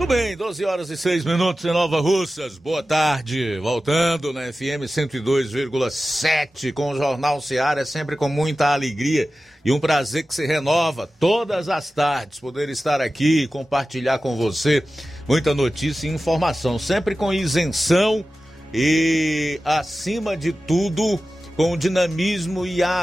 Tudo bem, 12 horas e 6 minutos em Nova Russas. Boa tarde. Voltando na FM 102,7 com o Jornal Seara, sempre com muita alegria e um prazer que se renova todas as tardes poder estar aqui e compartilhar com você muita notícia e informação, sempre com isenção e acima de tudo com o dinamismo e a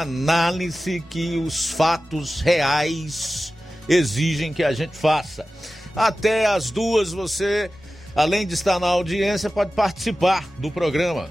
análise que os fatos reais exigem que a gente faça. Até as duas você, além de estar na audiência, pode participar do programa.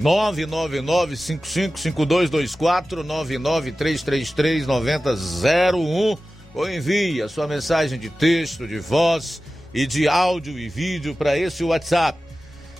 999-555224, 99333-9001 ou envie a sua mensagem de texto, de voz e de áudio e vídeo para esse WhatsApp.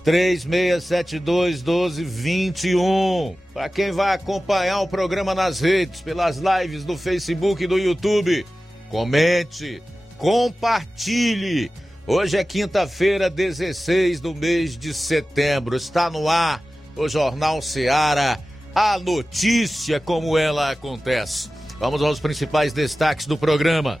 36721221. Para quem vai acompanhar o programa nas redes, pelas lives do Facebook e do YouTube, comente, compartilhe. Hoje é quinta-feira, 16 do mês de setembro. Está no ar o Jornal Seara, a notícia como ela acontece. Vamos aos principais destaques do programa.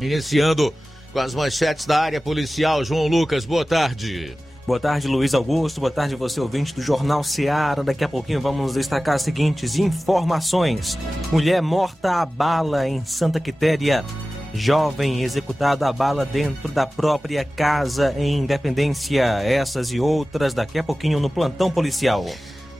Iniciando com as manchetes da área policial. João Lucas, boa tarde. Boa tarde, Luiz Augusto. Boa tarde, você ouvinte do Jornal Seara. Daqui a pouquinho vamos destacar as seguintes informações: Mulher morta a bala em Santa Quitéria. Jovem executado a bala dentro da própria casa em Independência. Essas e outras daqui a pouquinho no plantão policial.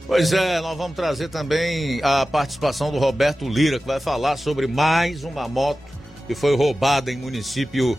Pois é, nós vamos trazer também a participação do Roberto Lira, que vai falar sobre mais uma moto que foi roubada em município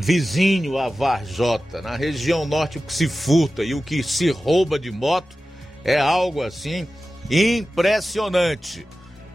vizinho a Varjota. Na região norte, o que se furta e o que se rouba de moto é algo assim impressionante.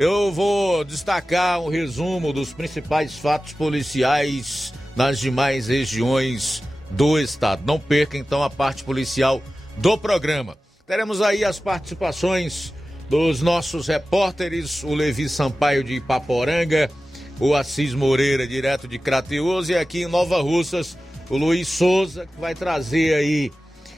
Eu vou destacar um resumo dos principais fatos policiais nas demais regiões do estado. Não perca então a parte policial do programa. Teremos aí as participações dos nossos repórteres, o Levi Sampaio de Ipaporanga, o Assis Moreira, direto de Crateus, e aqui em Nova Russas, o Luiz Souza, que vai trazer aí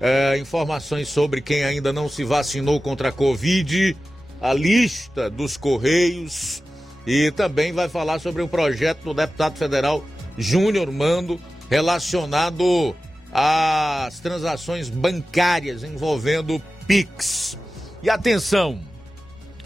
é, informações sobre quem ainda não se vacinou contra a Covid a lista dos Correios e também vai falar sobre um projeto do deputado federal Júnior Mando relacionado às transações bancárias envolvendo Pix. E atenção,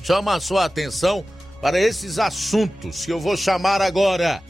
chama a sua atenção para esses assuntos que eu vou chamar agora.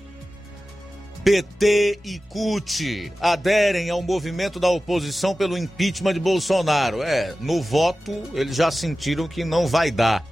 PT e CUT aderem ao movimento da oposição pelo impeachment de Bolsonaro. É, no voto eles já sentiram que não vai dar.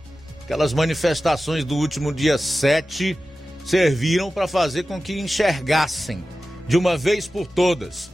Aquelas manifestações do último dia 7 serviram para fazer com que enxergassem de uma vez por todas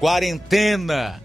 quarentena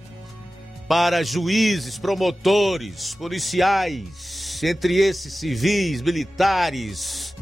para juízes, promotores, policiais, entre esses civis, militares,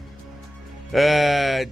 é,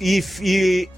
e, e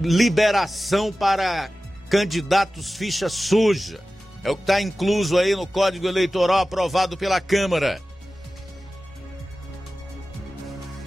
liberação para candidatos ficha suja. É o que está incluso aí no Código Eleitoral aprovado pela Câmara.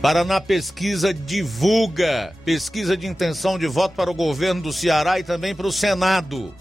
Paraná Pesquisa divulga pesquisa de intenção de voto para o governo do Ceará e também para o Senado.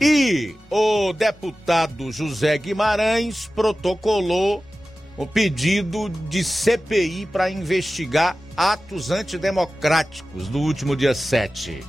E o deputado José Guimarães protocolou o pedido de CPI para investigar atos antidemocráticos do último dia 7.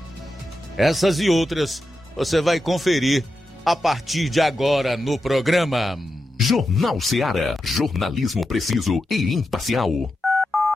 Essas e outras você vai conferir a partir de agora no programa. Jornal Seara. Jornalismo preciso e imparcial.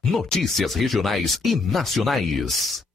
Notícias regionais e nacionais.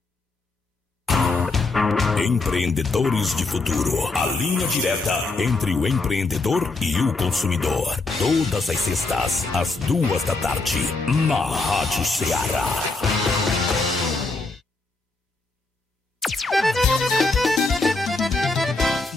Empreendedores de Futuro. A linha direta entre o empreendedor e o consumidor. Todas as sextas, às duas da tarde, na Rádio Ceará.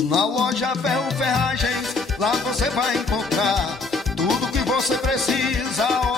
Na loja Ferro Ferragens, lá você vai encontrar tudo que você precisa.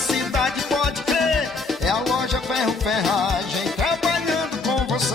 Cidade, pode crer. É a loja Ferro Ferragem trabalhando com você.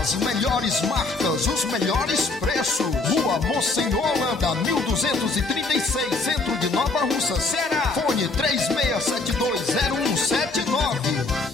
As melhores marcas, os melhores preços. Rua Mocenola, Holanda, 1236, centro de Nova Russa, Ceará. Fone 36720179.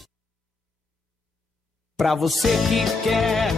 Pra você que quer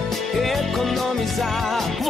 economizar.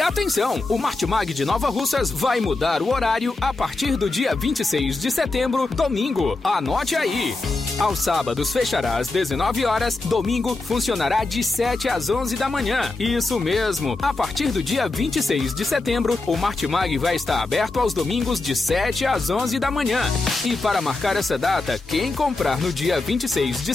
E atenção, o Martimag de Nova Russas vai mudar o horário a partir do dia 26 de setembro, domingo. Anote aí. Aos sábados fechará às 19 horas, domingo funcionará de 7 às 11 da manhã. Isso mesmo. A partir do dia 26 de setembro, o Martimag vai estar aberto aos domingos de 7 às 11 da manhã. E para marcar essa data, quem comprar no dia 26 de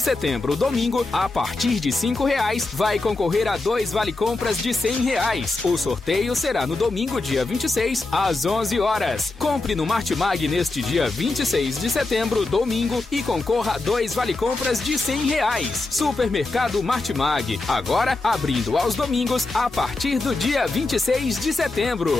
setembro, domingo, a partir de 5 reais, vai concorrer a dois vale compras de 100 reais. O sorteio será no domingo, dia 26, às 11 horas. Compre no Martimag neste dia 26 de setembro, domingo, e concorra a dois vale compras de 100 reais. Supermercado Martimag, agora abrindo aos domingos a partir do dia 26 de setembro.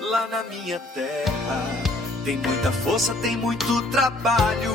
Lá na minha terra tem muita força, tem muito trabalho.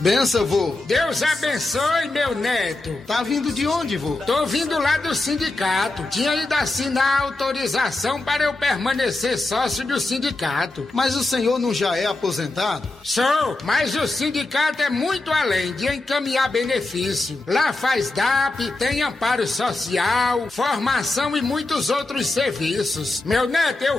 Benção, vô. Deus abençoe, meu neto. Tá vindo de onde, vô? Tô vindo lá do sindicato. Tinha ido assinar a autorização para eu permanecer sócio do sindicato. Mas o senhor não já é aposentado? Sou, mas o sindicato é muito além de encaminhar benefício. Lá faz DAP, tem amparo social, formação e muitos outros serviços. Meu neto, eu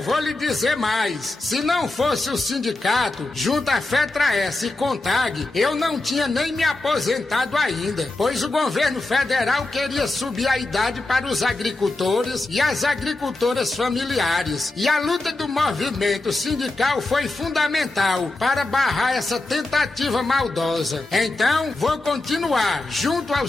vou lhe dizer mais. Se não fosse o sindicato, junto à FETRA-S e CONTAG, eu não tinha nem me aposentado ainda, pois o governo federal queria subir a idade para os agricultores e as agricultoras familiares. E a luta do movimento sindical foi fundamental para barrar essa tentativa maldosa. Então, vou continuar junto ao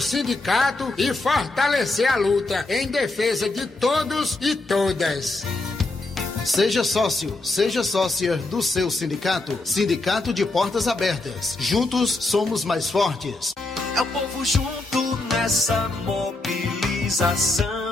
sindicato e fortalecer a luta em defesa de todos e todas. Seja sócio, seja sócia do seu sindicato. Sindicato de Portas Abertas. Juntos somos mais fortes. É o povo junto nessa mobilização.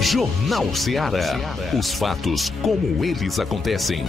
Jornal Ceará. Os fatos como eles acontecem.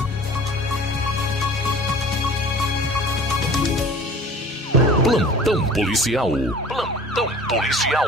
Plantão policial. Plantão policial.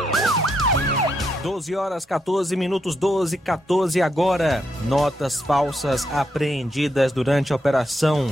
12 horas 14 minutos 12 14 agora. Notas falsas apreendidas durante a operação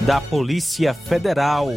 da Polícia Federal.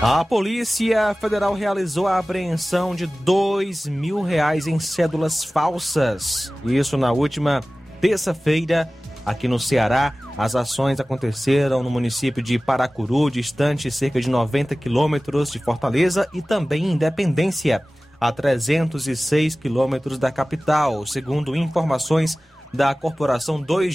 A Polícia Federal realizou a apreensão de dois mil reais em cédulas falsas. Isso na última terça-feira, aqui no Ceará. As ações aconteceram no município de Paracuru, distante cerca de 90 quilômetros de Fortaleza, e também em Independência, a 306 quilômetros da capital. Segundo informações da corporação, dois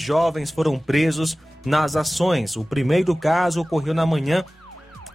jovens foram presos nas ações. O primeiro caso ocorreu na manhã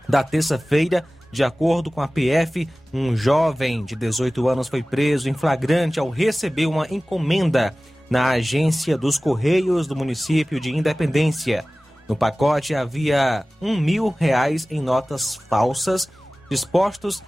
da terça-feira. De acordo com a PF, um jovem de 18 anos foi preso em flagrante ao receber uma encomenda na agência dos Correios do município de Independência. No pacote havia um mil reais em notas falsas dispostos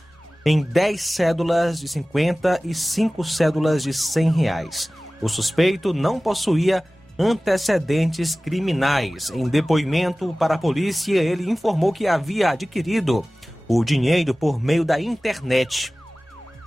em 10 cédulas de 50 e 5 cédulas de 100 reais. O suspeito não possuía antecedentes criminais. Em depoimento para a polícia, ele informou que havia adquirido o dinheiro por meio da internet.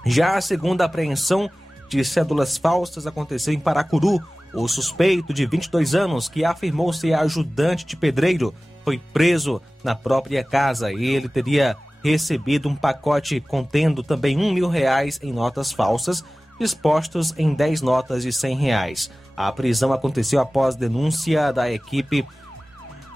Já a segunda apreensão de cédulas falsas aconteceu em Paracuru. O suspeito de 22 anos, que afirmou ser ajudante de pedreiro, foi preso na própria casa e ele teria recebido um pacote contendo também um mil reais em notas falsas, dispostos em 10 notas de 100 reais. A prisão aconteceu após denúncia da equipe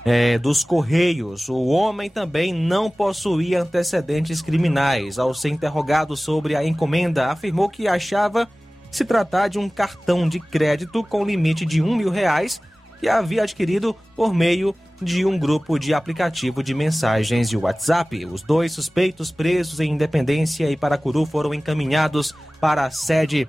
é, dos Correios. O homem também não possuía antecedentes criminais. Ao ser interrogado sobre a encomenda, afirmou que achava se tratar de um cartão de crédito com limite de um mil reais que havia adquirido por meio de um grupo de aplicativo de mensagens de WhatsApp. Os dois suspeitos presos em Independência e Paracuru foram encaminhados para a sede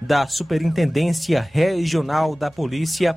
da Superintendência Regional da Polícia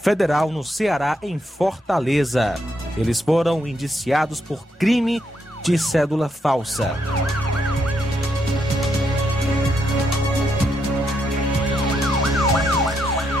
Federal no Ceará, em Fortaleza. Eles foram indiciados por crime de cédula falsa.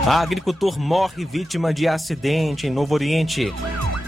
A agricultor morre vítima de acidente em Novo Oriente.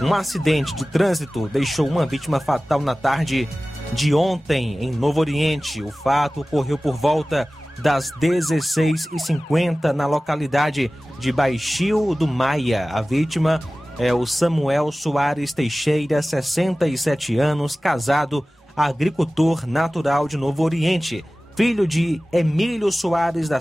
Um acidente de trânsito deixou uma vítima fatal na tarde de ontem em Novo Oriente. O fato ocorreu por volta das 16h50 na localidade de Baixio do Maia. A vítima é o Samuel Soares Teixeira, 67 anos, casado, agricultor natural de Novo Oriente, filho de Emílio Soares da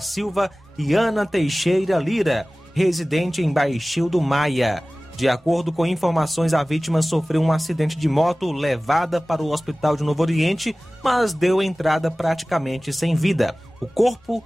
Silva e Ana Teixeira Lira, residente em Baixio do Maia. De acordo com informações, a vítima sofreu um acidente de moto levada para o hospital de Novo Oriente, mas deu entrada praticamente sem vida. O corpo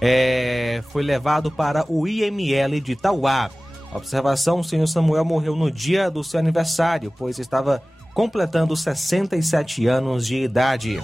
é, foi levado para o IML de Tauá. Observação: o senhor Samuel morreu no dia do seu aniversário, pois estava completando 67 anos de idade.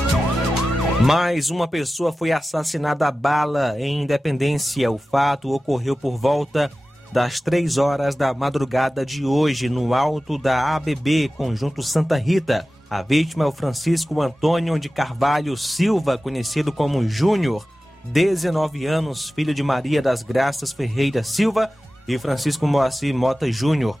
Mais uma pessoa foi assassinada a bala em Independência. O fato ocorreu por volta das três horas da madrugada de hoje, no alto da ABB, Conjunto Santa Rita. A vítima é o Francisco Antônio de Carvalho Silva, conhecido como Júnior, 19 anos, filho de Maria das Graças Ferreira Silva e Francisco Moacir Mota Júnior,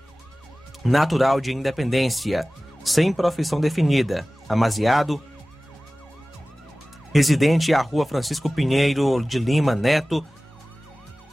natural de Independência, sem profissão definida, amaziado, residente à rua Francisco Pinheiro de Lima Neto,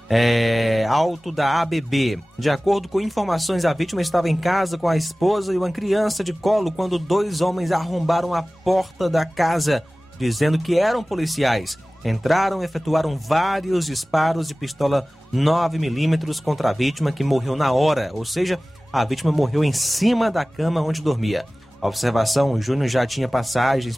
é, alto da ABB. De acordo com informações, a vítima estava em casa com a esposa e uma criança de colo quando dois homens arrombaram a porta da casa, dizendo que eram policiais. Entraram e efetuaram vários disparos de pistola 9mm contra a vítima, que morreu na hora, ou seja, a vítima morreu em cima da cama onde dormia. A observação: o Júnior já tinha passagens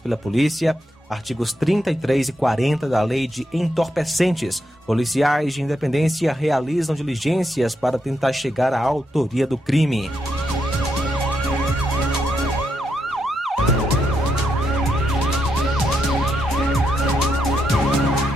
pela polícia Artigos 33 e 40 da Lei de Entorpecentes. Policiais de independência realizam diligências para tentar chegar à autoria do crime.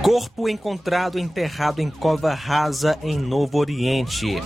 Corpo encontrado enterrado em cova rasa em Novo Oriente.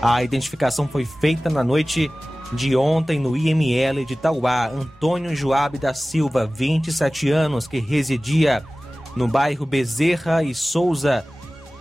A identificação foi feita na noite de ontem no IML de Tauá, Antônio Joabe da Silva, 27 anos, que residia no bairro Bezerra e Souza,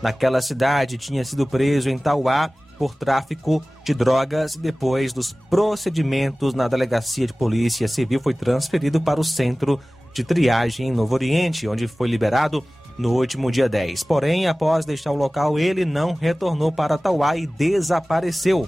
naquela cidade, tinha sido preso em Tauá por tráfico de drogas e depois dos procedimentos na delegacia de polícia civil foi transferido para o centro de triagem em Novo Oriente, onde foi liberado no último dia 10. Porém, após deixar o local, ele não retornou para Tauá e desapareceu.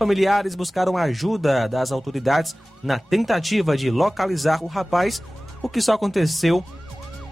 Familiares buscaram ajuda das autoridades na tentativa de localizar o rapaz, o que só aconteceu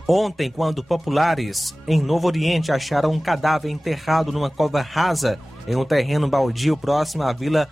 ontem quando populares em Novo Oriente acharam um cadáver enterrado numa cova rasa em um terreno baldio próximo à vila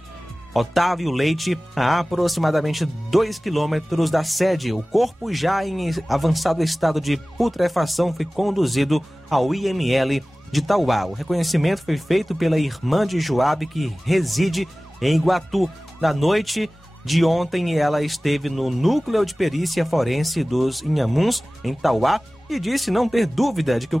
Otávio Leite, a aproximadamente 2 quilômetros da sede. O corpo, já em avançado estado de putrefação, foi conduzido ao IML de Tauá. O reconhecimento foi feito pela irmã de Joabe, que reside em Iguatu. Na noite de ontem ela esteve no núcleo de perícia forense dos Inhamuns, em Tauá, e disse não ter dúvida de que o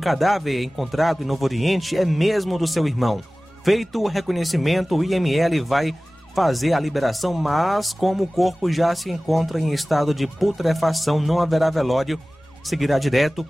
cadáver encontrado em Novo Oriente é mesmo do seu irmão. Feito o reconhecimento, o IML vai fazer a liberação, mas como o corpo já se encontra em estado de putrefação, não haverá velório, seguirá direto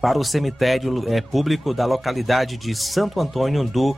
para o cemitério é, público da localidade de Santo Antônio do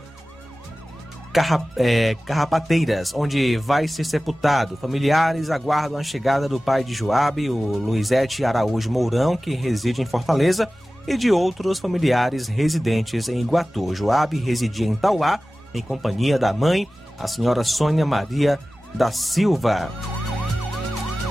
Carra, é, Carrapateiras, onde vai ser sepultado. Familiares aguardam a chegada do pai de Joabe, o Luizete Araújo Mourão, que reside em Fortaleza, e de outros familiares residentes em Iguatu. Joabe residia em Tauá, em companhia da mãe, a senhora Sônia Maria da Silva.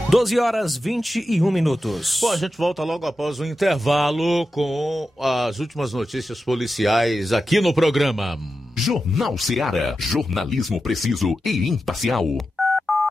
12 horas 21 minutos. Bom, a gente volta logo após o intervalo com as últimas notícias policiais aqui no programa. Jornal Seara. Jornalismo preciso e imparcial.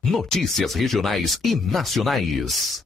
Notícias regionais e nacionais.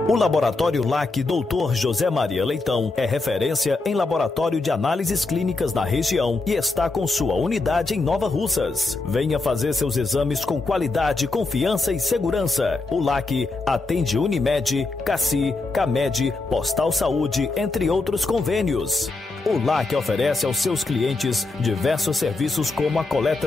O Laboratório LAC Dr. José Maria Leitão é referência em laboratório de análises clínicas na região e está com sua unidade em Nova Russas. Venha fazer seus exames com qualidade, confiança e segurança. O LAC atende Unimed, Cassi, Camed, Postal Saúde, entre outros convênios. O LAC oferece aos seus clientes diversos serviços como a coleta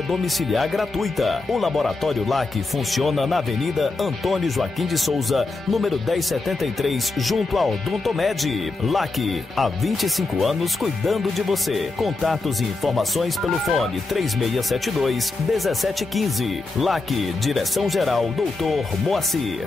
domiciliar gratuita. O Laboratório LAC funciona na Avenida Antônio Joaquim de Souza, número 1073, junto ao Dontomed. LAC, há 25 anos cuidando de você. Contatos e informações pelo fone 3672 1715. LAC, Direção Geral Doutor Moacir.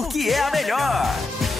porque é a melhor.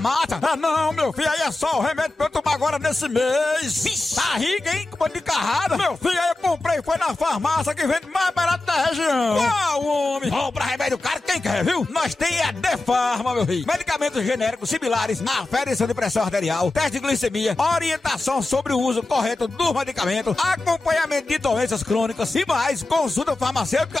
tá? Ah, não, meu filho, aí é só o remédio pra eu tomar agora nesse mês. Vixe. Barriga, hein? Com de carrada. Meu filho, aí eu comprei, foi na farmácia que vende mais barato da região. Qual, homem? Compra remédio caro, quem quer, viu? Nós tem é Defarma, meu filho. Medicamentos genéricos similares, aferição de pressão arterial, teste de glicemia, orientação sobre o uso correto do medicamento, acompanhamento de doenças crônicas e mais, consulta farmacêutica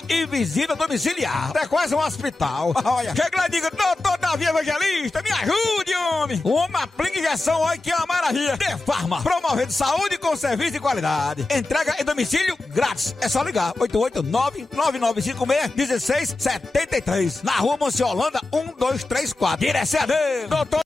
e visita domiciliar. É quase um hospital. Olha, chega lá e diga, doutor Davi Evangelista, me ajude, homem. Uma injeção, olha que é uma maravilha. De Farma, promovendo saúde com serviço de qualidade. Entrega em domicílio grátis. É só ligar, 889-9956-1673. Na rua Monsiolanda, 1234. Direção doutor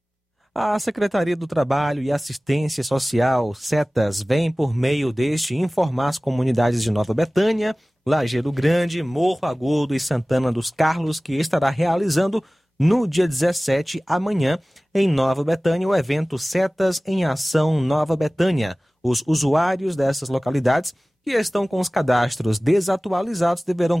a Secretaria do Trabalho e Assistência Social, SETAS, vem por meio deste informar as comunidades de Nova Betânia, Lajeiro Grande, Morro Agudo e Santana dos Carlos que estará realizando no dia 17, amanhã, em Nova Betânia, o evento Setas em Ação Nova Betânia. Os usuários dessas localidades que estão com os cadastros desatualizados deverão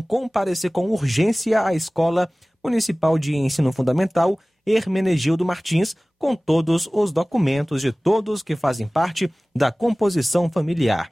comparecer com urgência à Escola Municipal de Ensino Fundamental Hermenegildo Martins, com todos os documentos de todos que fazem parte da composição familiar.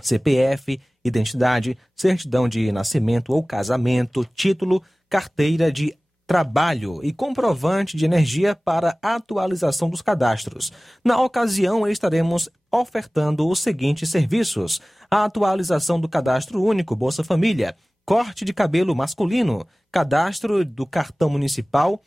CPF, identidade, certidão de nascimento ou casamento, título, carteira de trabalho e comprovante de energia para atualização dos cadastros. Na ocasião, estaremos ofertando os seguintes serviços: a atualização do cadastro único Bolsa Família, corte de cabelo masculino, cadastro do cartão municipal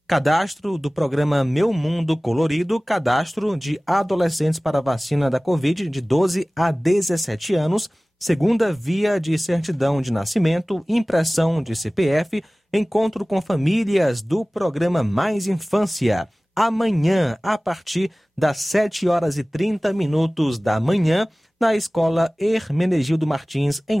Cadastro do programa Meu Mundo Colorido, cadastro de adolescentes para vacina da Covid de 12 a 17 anos, segunda via de certidão de nascimento, impressão de CPF, encontro com famílias do programa Mais Infância. Amanhã, a partir das 7 horas e 30 minutos da manhã, na Escola Hermenegildo Martins, em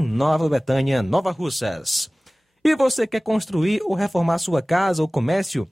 Nova Betânia, Nova Russas. E você quer construir ou reformar sua casa ou comércio?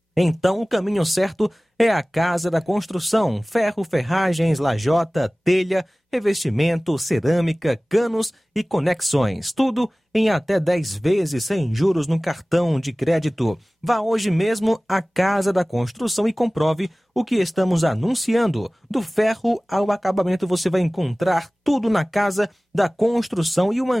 Então, o caminho certo é a Casa da Construção: ferro, ferragens, lajota, telha, revestimento, cerâmica, canos e conexões. Tudo em até 10 vezes sem juros no cartão de crédito. Vá hoje mesmo à Casa da Construção e comprove o que estamos anunciando. Do ferro ao acabamento você vai encontrar tudo na Casa da Construção e uma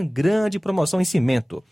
grande promoção em cimento.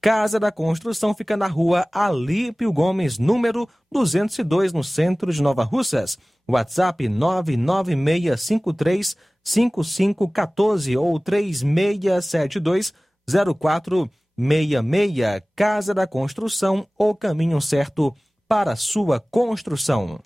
Casa da Construção fica na rua Alípio Gomes, número 202, no centro de Nova Russas. WhatsApp 99653 5514 ou 3672 0466. Casa da Construção, o caminho certo para sua construção.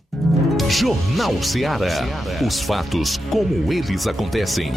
Jornal Ceará. Os fatos como eles acontecem.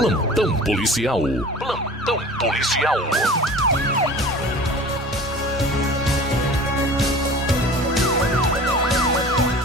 Plantão policial. Plantão policial.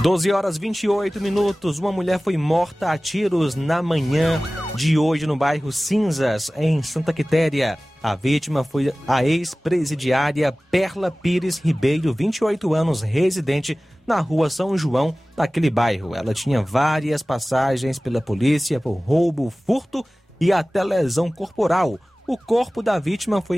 Doze horas 28 minutos. Uma mulher foi morta a tiros na manhã de hoje no bairro Cinzas, em Santa Quitéria. A vítima foi a ex-presidiária Perla Pires Ribeiro, 28 anos, residente na rua São João, naquele bairro. Ela tinha várias passagens pela polícia por roubo, furto e até lesão corporal. O corpo da vítima foi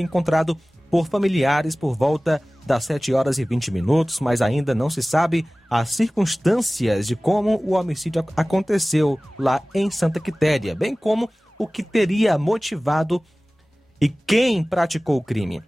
encontrado por familiares por volta das 7 horas e 20 minutos, mas ainda não se sabe as circunstâncias de como o homicídio aconteceu lá em Santa Quitéria, bem como o que teria motivado e quem praticou o crime.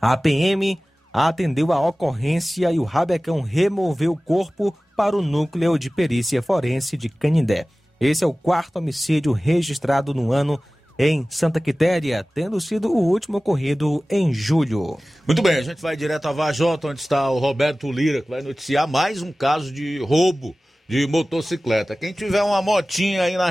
A PM atendeu a ocorrência e o Rabecão removeu o corpo para o núcleo de perícia forense de Canindé. Esse é o quarto homicídio registrado no ano em Santa Quitéria, tendo sido o último ocorrido em julho. Muito bem, a gente vai direto a Vajota, onde está o Roberto Lira, que vai noticiar mais um caso de roubo de motocicleta. Quem tiver uma motinha aí na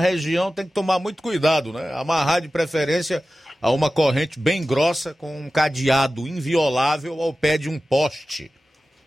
região tem que tomar muito cuidado, né? Amarrar de preferência a uma corrente bem grossa com um cadeado inviolável ao pé de um poste.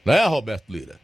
Né, Roberto Lira?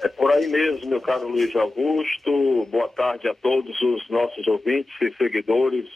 É por aí mesmo, meu caro Luiz Augusto. Boa tarde a todos os nossos ouvintes e seguidores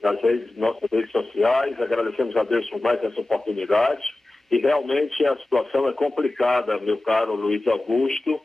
das redes, nossas redes sociais. Agradecemos a Deus por mais essa oportunidade. E realmente a situação é complicada, meu caro Luiz Augusto.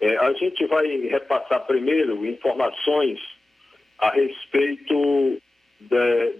É, a gente vai repassar primeiro informações a respeito de,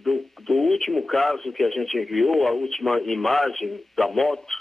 do último caso que a gente enviou, a última imagem da moto,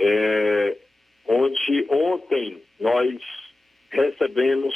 é, onde ontem nós recebemos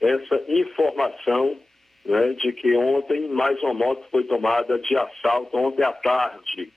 essa informação né, de que ontem mais uma moto foi tomada de assalto, ontem à tarde,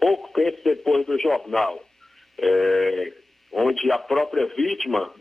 pouco tempo depois do jornal, é, onde a própria vítima,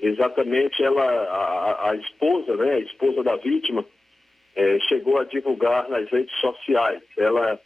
exatamente ela, a, a, esposa, né, a esposa da vítima, é, chegou a divulgar nas redes sociais, ela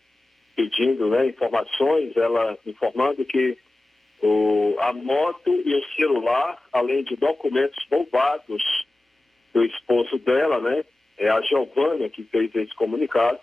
pedindo né, informações, ela informando que o, a moto e o celular, além de documentos roubados do esposo dela, né? É a Giovânia que fez esse comunicado.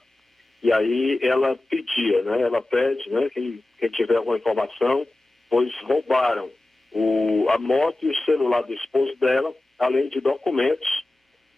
E aí ela pedia, né? Ela pede, né? Quem, quem tiver alguma informação, pois roubaram o, a moto e o celular do esposo dela, além de documentos.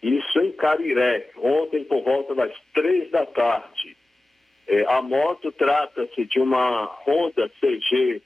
Isso em Cariré, ontem por volta das três da tarde. É, a moto trata-se de uma Honda CG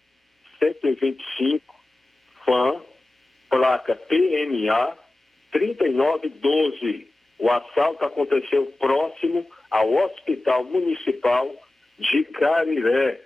125 FAN, placa PMA 3912. O assalto aconteceu próximo ao Hospital Municipal de Cariré,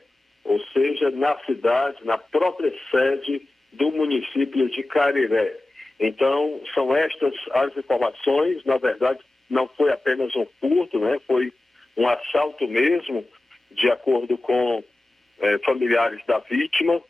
ou seja, na cidade, na própria sede do município de Cariré. Então, são estas as informações. Na verdade, não foi apenas um furto, né? foi um assalto mesmo, de acordo com eh, familiares da vítima.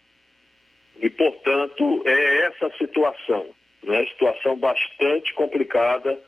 E, portanto, é essa situação, né? Situação bastante complicada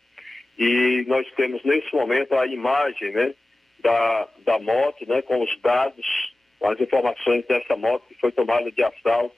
e nós temos nesse momento a imagem, né? Da, da moto, né? Com os dados, as informações dessa moto que foi tomada de assalto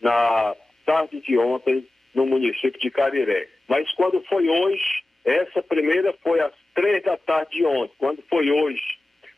na tarde de ontem no município de Cariré. Mas quando foi hoje, essa primeira foi às três da tarde de ontem. Quando foi hoje,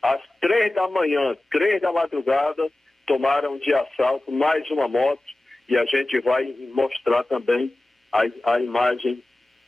às três da manhã, três da madrugada, tomaram de assalto mais uma moto e a gente vai mostrar também a, a imagem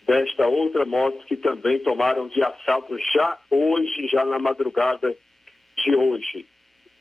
desta outra moto que também tomaram de assalto já hoje, já na madrugada de hoje.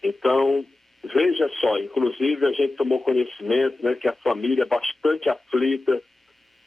Então, veja só, inclusive a gente tomou conhecimento né, que a família é bastante aflita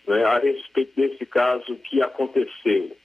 né, a respeito desse caso que aconteceu.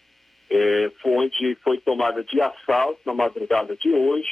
É, foi onde foi tomada de assalto na madrugada de hoje,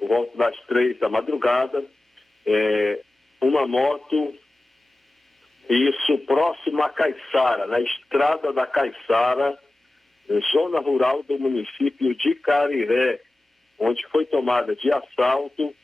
por volta das três da madrugada, é, uma moto, isso próximo a Caiçara, na estrada da Caiçara, zona rural do município de Cariré, onde foi tomada de assalto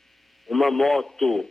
uma moto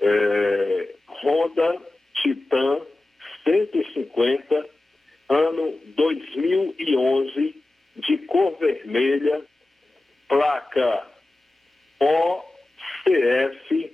é, Honda Titan 150, ano 2011, de cor vermelha, placa OCF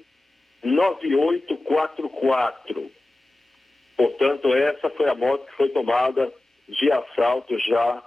9844. Portanto, essa foi a moto que foi tomada de assalto já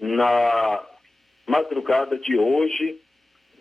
na madrugada de hoje,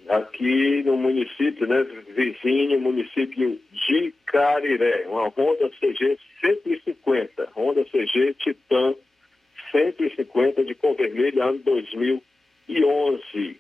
aqui no município, né, vizinho, município de Cariré, uma Honda CG 150, Honda CG Titan 150 de cor vermelha, ano 2011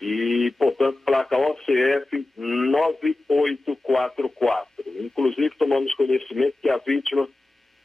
e, portanto, placa OCF 9844. Inclusive, tomamos conhecimento que a vítima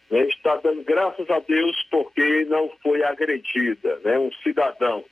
né, está dando graças a Deus porque não foi agredida, né, um cidadão.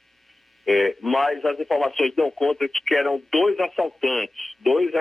É, mas as informações dão conta de que eram dois assaltantes, dois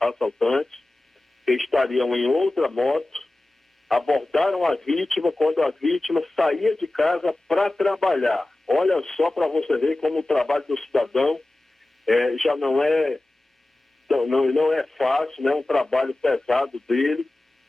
assaltantes que estariam em outra moto, abordaram a vítima quando a vítima saía de casa para trabalhar. Olha só para você ver como o trabalho do cidadão é, já não é, não, não é fácil, né? é um trabalho pesado dele.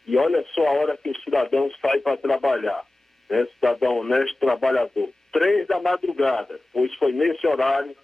E olha só a hora que o cidadão sai para trabalhar. Né? Cidadão honesto, trabalhador. Três da madrugada, pois foi nesse horário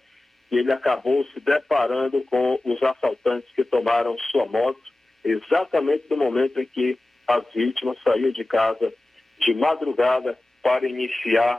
que ele acabou se deparando com os assaltantes que tomaram sua moto, exatamente no momento em que a vítima saía de casa de madrugada para iniciar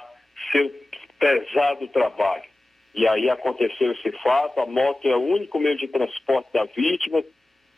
seu pesado trabalho. E aí aconteceu esse fato, a moto é o único meio de transporte da vítima,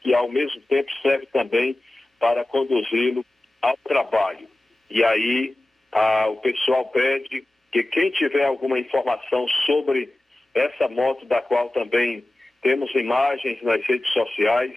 que ao mesmo tempo serve também para conduzi-lo ao trabalho. E aí a, o pessoal pede que quem tiver alguma informação sobre essa moto, da qual também temos imagens nas redes sociais,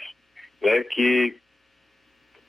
né, que,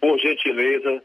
por gentileza,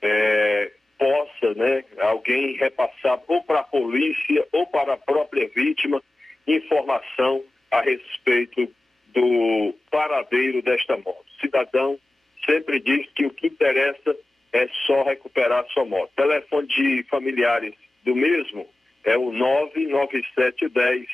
é, possa né, alguém repassar ou para a polícia ou para a própria vítima informação a respeito do paradeiro desta moto. O cidadão sempre diz que o que interessa é só recuperar sua moto. Telefone de familiares do mesmo é o 99710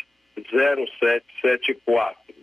0774.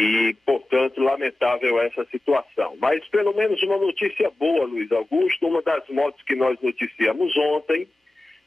E, portanto, lamentável essa situação. Mas pelo menos uma notícia boa, Luiz Augusto, uma das motos que nós noticiamos ontem,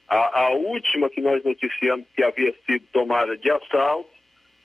a, a última que nós noticiamos que havia sido tomada de assalto,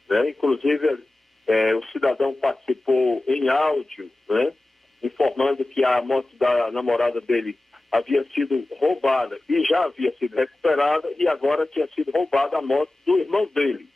né? inclusive é, o cidadão participou em áudio, né? informando que a moto da namorada dele havia sido roubada e já havia sido recuperada e agora tinha sido roubada a moto do irmão dele.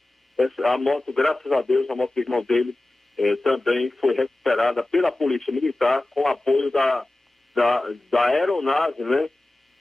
A moto, graças a Deus, a moto do irmão dele eh, também foi recuperada pela Polícia Militar com apoio da, da, da aeronave, né?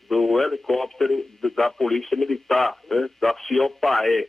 Do helicóptero da Polícia Militar, né? Da CIOPAE,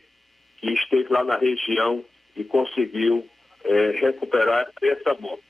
que esteve lá na região e conseguiu eh, recuperar essa moto.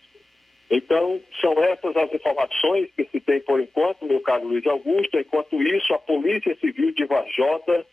Então, são essas as informações que se tem por enquanto, meu caro Luiz Augusto. Enquanto isso, a Polícia Civil de Varjota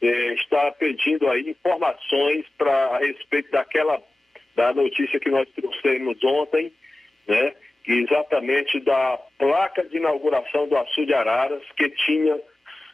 eh, está pedindo aí informações para a respeito daquela da notícia que nós trouxemos ontem, né? Exatamente da placa de inauguração do Açude Araras, que tinha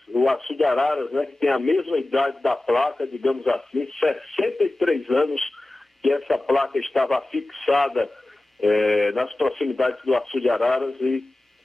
o Açude Araras, né, que tem a mesma idade da placa, digamos assim, 63 anos que essa placa estava fixada é, nas proximidades do Açu de Araras e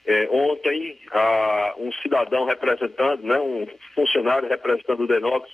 é, ontem a, um cidadão representando, né, um funcionário representando o Denox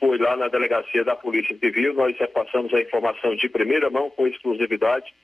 foi lá na delegacia da Polícia Civil, nós repassamos a informação de primeira mão com exclusividade,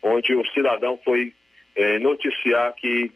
onde o cidadão foi é, noticiar que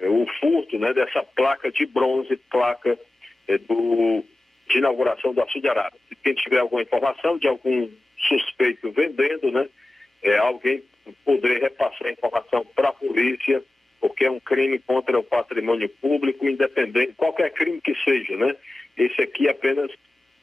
é, o furto né, dessa placa de bronze, placa é, do, de inauguração do Açu de Araras. Se quem tiver alguma informação de algum suspeito vendendo, né, é, alguém poder repassar a informação para a polícia, porque é um crime contra o patrimônio público, independente, qualquer crime que seja, né? Esse aqui apenas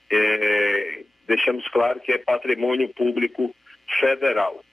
é, deixamos claro que é patrimônio público federal.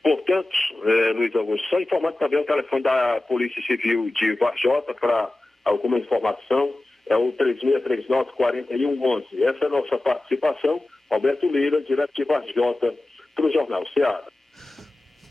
Portanto, é, Luiz Augusto, só informando também o telefone da Polícia Civil de Varjota para alguma informação, é o 3639-4111. Essa é a nossa participação. Roberto Lira, direto de Varjota, para o Jornal Ceará.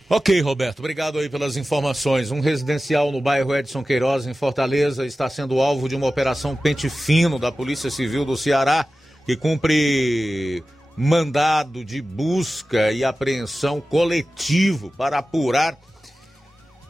Ok, Roberto, obrigado aí pelas informações. Um residencial no bairro Edson Queiroz, em Fortaleza, está sendo alvo de uma operação pente fino da Polícia Civil do Ceará, que cumpre mandado de busca e apreensão coletivo para apurar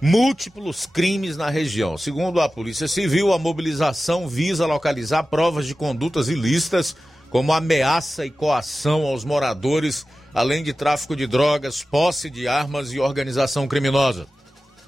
múltiplos crimes na região. Segundo a Polícia Civil, a mobilização visa localizar provas de condutas ilícitas, como ameaça e coação aos moradores além de tráfico de drogas, posse de armas e organização criminosa.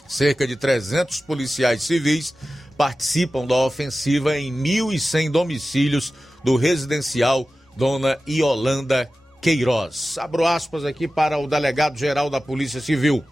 Cerca de 300 policiais civis participam da ofensiva em 1.100 domicílios do residencial Dona Iolanda Queiroz. Abro aspas aqui para o delegado-geral da Polícia Civil.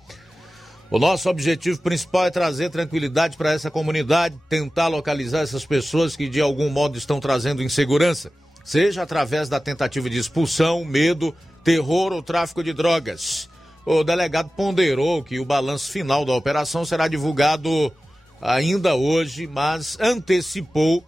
O nosso objetivo principal é trazer tranquilidade para essa comunidade, tentar localizar essas pessoas que de algum modo estão trazendo insegurança, seja através da tentativa de expulsão, medo terror ou tráfico de drogas. O delegado ponderou que o balanço final da operação será divulgado ainda hoje, mas antecipou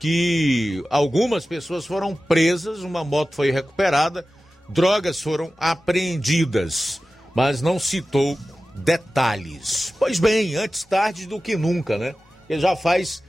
que algumas pessoas foram presas, uma moto foi recuperada, drogas foram apreendidas, mas não citou detalhes. Pois bem, antes tarde do que nunca, né? Porque já faz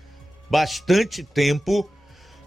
bastante tempo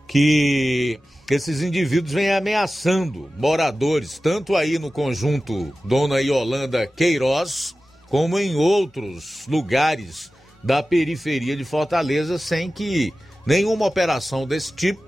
que esses indivíduos vêm ameaçando moradores, tanto aí no conjunto Dona Iolanda Queiroz, como em outros lugares da periferia de Fortaleza, sem que nenhuma operação desse tipo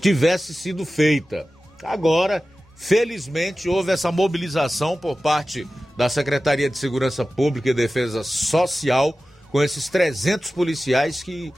tivesse sido feita. Agora, felizmente, houve essa mobilização por parte da Secretaria de Segurança Pública e Defesa Social com esses 300 policiais que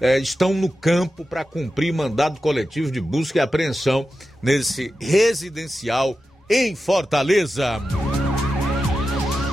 é, estão no campo para cumprir mandado coletivo de busca e apreensão nesse residencial em Fortaleza.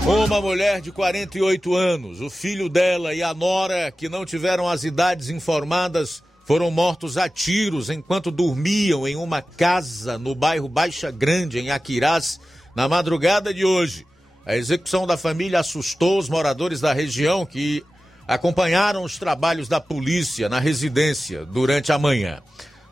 Uma mulher de 48 anos, o filho dela e a nora, que não tiveram as idades informadas, foram mortos a tiros enquanto dormiam em uma casa no bairro Baixa Grande, em Aquirás, na madrugada de hoje. A execução da família assustou os moradores da região que acompanharam os trabalhos da polícia na residência durante a manhã.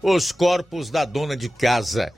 Os corpos da dona de casa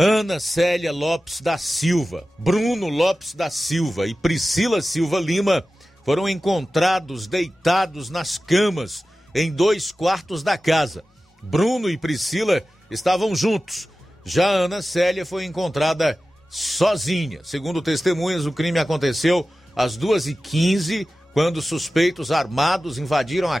Ana Célia Lopes da Silva, Bruno Lopes da Silva e Priscila Silva Lima foram encontrados deitados nas camas em dois quartos da casa. Bruno e Priscila estavam juntos. Já Ana Célia foi encontrada sozinha. Segundo testemunhas, o crime aconteceu às 2h15, quando suspeitos armados invadiram a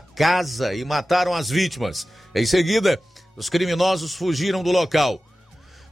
casa e mataram as vítimas. Em seguida, os criminosos fugiram do local.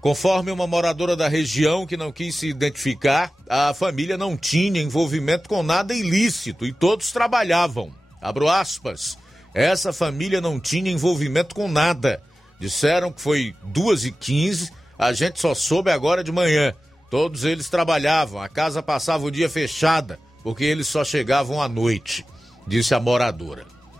Conforme uma moradora da região que não quis se identificar, a família não tinha envolvimento com nada ilícito e todos trabalhavam. Abro aspas. Essa família não tinha envolvimento com nada. Disseram que foi 2h15, a gente só soube agora de manhã. Todos eles trabalhavam, a casa passava o dia fechada, porque eles só chegavam à noite, disse a moradora.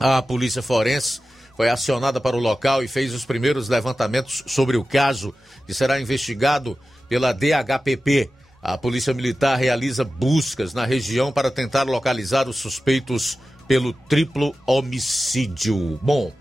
A polícia forense foi acionada para o local e fez os primeiros levantamentos sobre o caso, que será investigado pela DHPP. A Polícia Militar realiza buscas na região para tentar localizar os suspeitos pelo triplo homicídio. Bom,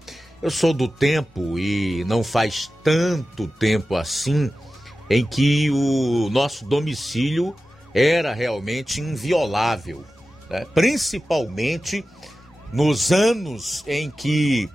eu sou do tempo e não faz tanto tempo assim em que o nosso domicílio era realmente inviolável, né? principalmente nos anos em que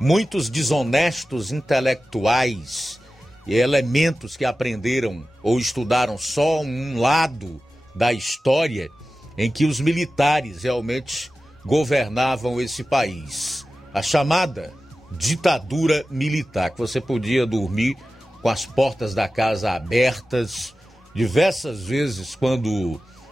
muitos desonestos intelectuais e elementos que aprenderam ou estudaram só um lado da história em que os militares realmente governavam esse país. A chamada ditadura militar, que você podia dormir com as portas da casa abertas, diversas vezes quando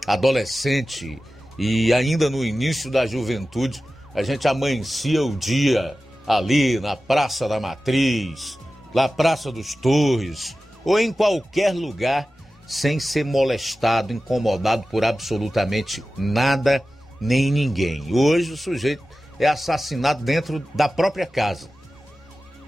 adolescente e ainda no início da juventude, a gente amanhecia o dia ali na Praça da Matriz, na Praça dos Torres ou em qualquer lugar sem ser molestado, incomodado por absolutamente nada nem ninguém. Hoje o sujeito é assassinado dentro da própria casa,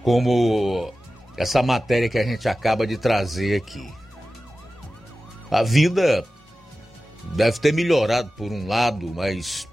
como essa matéria que a gente acaba de trazer aqui. A vida deve ter melhorado por um lado, mas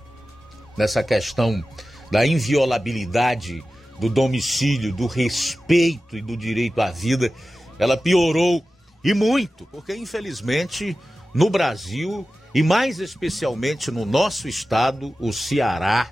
nessa questão da inviolabilidade do domicílio, do respeito e do direito à vida, ela piorou e muito, porque infelizmente no Brasil e mais especialmente no nosso estado, o Ceará,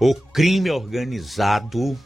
o crime organizado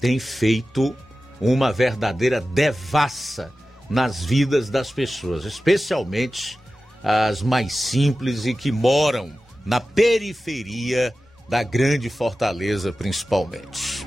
tem feito uma verdadeira devassa nas vidas das pessoas, especialmente as mais simples e que moram na periferia da grande fortaleza, principalmente.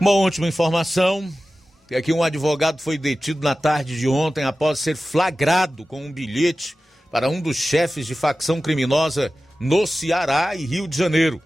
Uma última informação é que um advogado foi detido na tarde de ontem após ser flagrado com um bilhete para um dos chefes de facção criminosa no Ceará e Rio de Janeiro.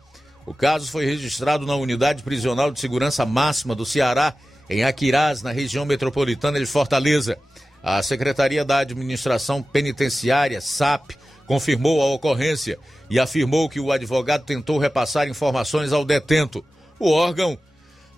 O caso foi registrado na Unidade Prisional de Segurança Máxima do Ceará, em Aquirás, na região metropolitana de Fortaleza. A Secretaria da Administração Penitenciária, SAP, confirmou a ocorrência e afirmou que o advogado tentou repassar informações ao detento. O órgão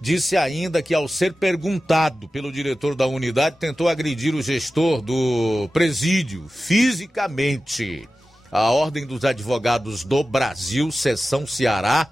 disse ainda que, ao ser perguntado pelo diretor da unidade, tentou agredir o gestor do presídio fisicamente. A Ordem dos Advogados do Brasil, Seção Ceará,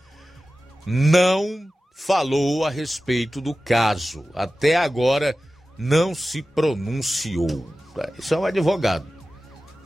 não falou a respeito do caso. Até agora não se pronunciou. Isso é um advogado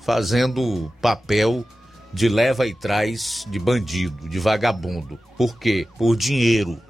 fazendo papel de leva e traz de bandido, de vagabundo. Por quê? Por dinheiro.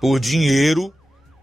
Por dinheiro,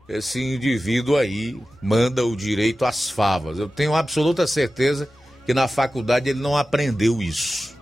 esse indivíduo aí manda o direito às favas. Eu tenho absoluta certeza que na faculdade ele não aprendeu isso.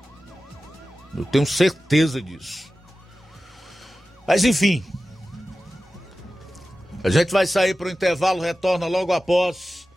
Eu tenho certeza disso. Mas enfim. A gente vai sair para o intervalo, retorna logo após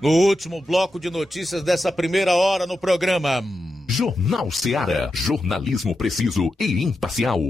no último bloco de notícias dessa primeira hora no programa. Jornal Seara. Jornalismo preciso e imparcial.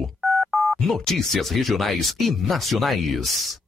Notícias regionais e nacionais.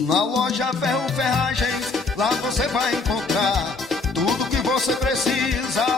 Na loja Ferro Ferragens, lá você vai encontrar tudo que você precisa.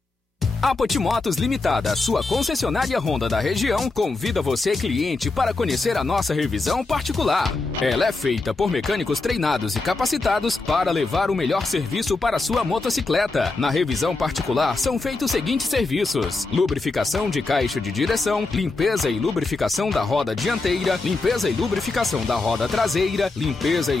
A Potimotos Limitada, sua concessionária Honda da região, convida você, cliente, para conhecer a nossa revisão particular. Ela é feita por mecânicos treinados e capacitados para levar o melhor serviço para sua motocicleta. Na revisão particular são feitos os seguintes serviços: lubrificação de caixa de direção, limpeza e lubrificação da roda dianteira, limpeza e lubrificação da roda traseira, limpeza e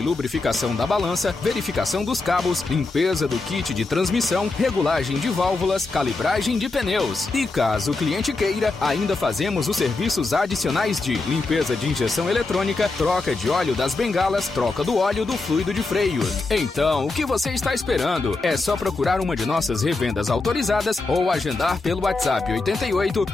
lubrificação da balança, verificação dos cabos, limpeza do kit de transmissão, regulagem de válvulas, calibragem de pneus. E caso o cliente queira, ainda fazemos os serviços adicionais de limpeza de injeção eletrônica, troca de óleo das bengalas, troca do óleo do fluido de freio. Então, o que você está esperando? É só procurar uma de nossas revendas autorizadas ou agendar pelo WhatsApp 88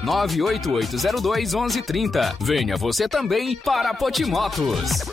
98802 1130. Venha você também para Potimotos.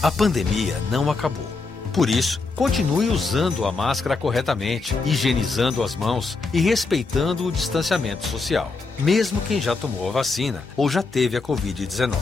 A pandemia não acabou. Por isso, continue usando a máscara corretamente, higienizando as mãos e respeitando o distanciamento social, mesmo quem já tomou a vacina ou já teve a Covid-19.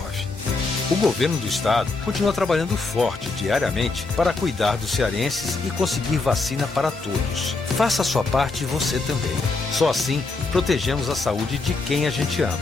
O governo do estado continua trabalhando forte diariamente para cuidar dos cearenses e conseguir vacina para todos. Faça a sua parte você também. Só assim protegemos a saúde de quem a gente ama.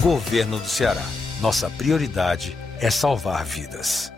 Governo do Ceará. Nossa prioridade é salvar vidas.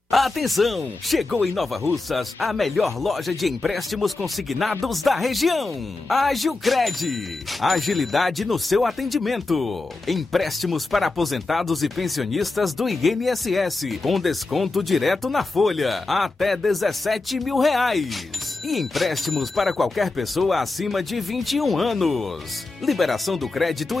Atenção! Chegou em Nova Russas a melhor loja de empréstimos consignados da região. Agilcred. Agilidade no seu atendimento. Empréstimos para aposentados e pensionistas do INSS, com desconto direto na folha, até 17 mil reais. E empréstimos para qualquer pessoa acima de 21 anos. Liberação do crédito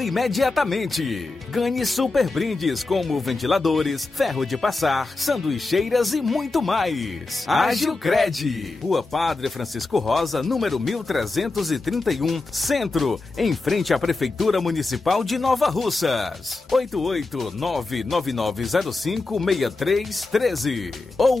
imediatamente. Ganhe super brindes como ventiladores, ferro de passar, sanduicheiras e muito mais. Agilcred, Rua Padre Francisco Rosa, número 1331, Centro, em frente à Prefeitura Municipal de Nova Russas. 88999056313 ou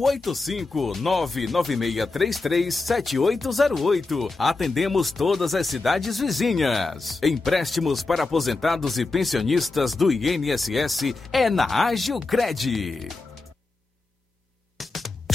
85996337808. Atendemos todas as cidades vizinhas. Empréstimos para aposentados e pensionistas do INSS é na Agilcred.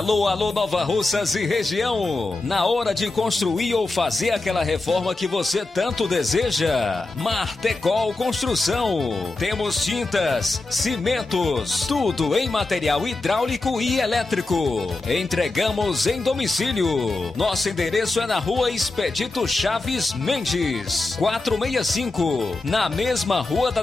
Alô, alô, Nova Russas e região. Na hora de construir ou fazer aquela reforma que você tanto deseja, Martecol Construção. Temos tintas, cimentos, tudo em material hidráulico e elétrico. Entregamos em domicílio. Nosso endereço é na rua Expedito Chaves Mendes, 465, na mesma rua da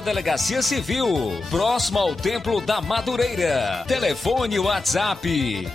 Delegacia Civil, próximo ao Templo da Madureira. Telefone WhatsApp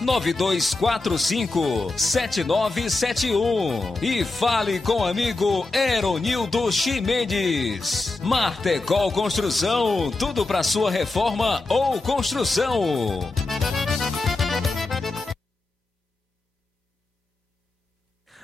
99245 7971 e fale com o amigo Eronildo Chimenez. Martecol Construção, tudo para sua reforma ou construção.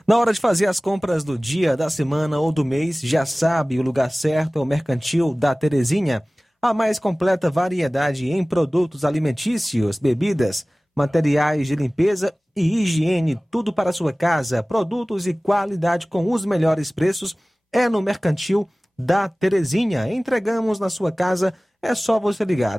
Na hora de fazer as compras do dia, da semana ou do mês, já sabe, o lugar certo é o Mercantil da Terezinha. A mais completa variedade em produtos alimentícios, bebidas, materiais de limpeza e higiene, tudo para sua casa, produtos e qualidade com os melhores preços, é no Mercantil da Terezinha. Entregamos na sua casa, é só você ligar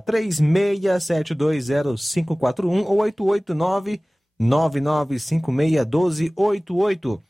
36720541 ou 889 99561288.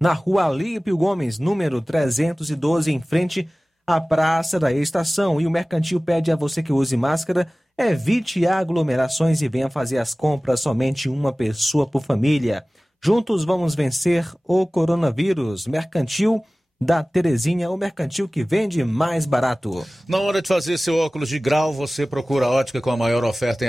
Na rua Alípio Gomes, número 312, em frente a Praça da Estação. E o Mercantil pede a você que use máscara, evite aglomerações e venha fazer as compras somente uma pessoa por família. Juntos vamos vencer o coronavírus. Mercantil da Terezinha, o mercantil que vende mais barato. Na hora de fazer seu óculos de grau, você procura a ótica com a maior oferta em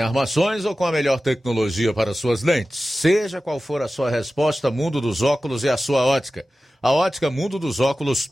armações ou com a melhor tecnologia para suas lentes? Seja qual for a sua resposta, Mundo dos Óculos é a sua ótica. A ótica Mundo dos Óculos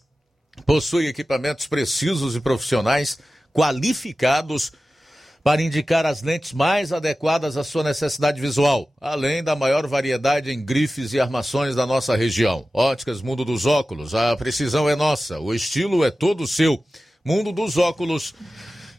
possui equipamentos precisos e profissionais qualificados para indicar as lentes mais adequadas à sua necessidade visual, além da maior variedade em grifes e armações da nossa região. Óticas Mundo dos Óculos, a precisão é nossa, o estilo é todo seu. Mundo dos Óculos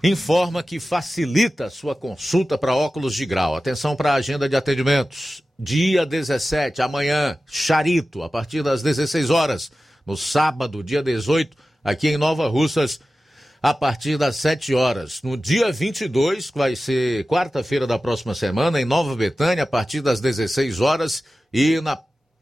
informa que facilita sua consulta para óculos de grau. Atenção para a agenda de atendimentos. Dia 17, amanhã, Charito, a partir das 16 horas. No sábado, dia 18, aqui em Nova Russas, a partir das 7 horas. No dia 22, que vai ser quarta-feira da próxima semana, em Nova Betânia, a partir das 16 horas. E na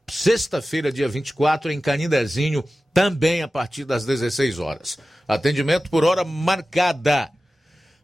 sexta-feira, dia 24, em Canindezinho, também a partir das 16 horas. Atendimento por hora marcada.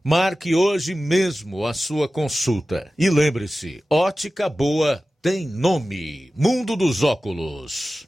Marque hoje mesmo a sua consulta. E lembre-se: ótica boa tem nome. Mundo dos Óculos.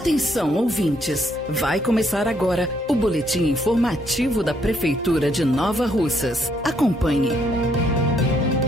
Atenção, ouvintes! Vai começar agora o boletim informativo da Prefeitura de Nova Russas. Acompanhe.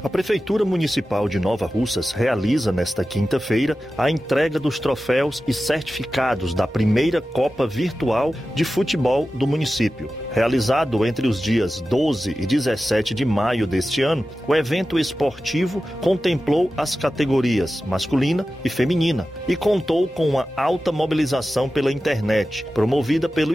A Prefeitura Municipal de Nova Russas realiza nesta quinta-feira a entrega dos troféus e certificados da primeira Copa Virtual de Futebol do município. Realizado entre os dias 12 e 17 de maio deste ano, o evento esportivo contemplou as categorias masculina e feminina e contou com uma alta mobilização pela internet, promovida pelo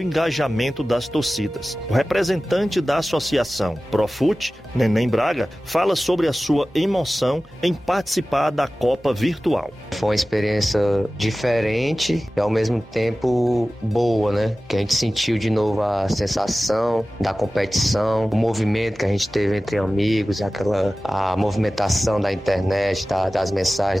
engajamento das torcidas. O representante da associação Profute, Neném Braga, fala sobre a sua emoção em participar da Copa Virtual. Foi uma experiência diferente e ao mesmo tempo boa, né? Que a gente sentiu de novo a sensação da competição, o movimento que a gente teve entre amigos, aquela a movimentação da internet, da, das mensagens,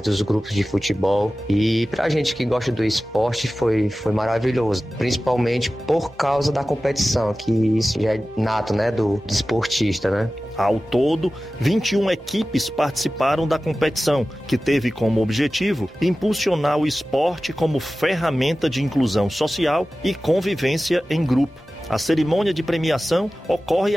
dos grupos de futebol. E pra gente que gosta do esporte foi, foi maravilhoso, principalmente por causa da competição, que isso já é nato, né, do, do esportista, né? Ao todo, 21 equipes participaram da competição, que teve como objetivo impulsionar o esporte como ferramenta de inclusão social e convivência em grupo. A cerimônia de premiação ocorre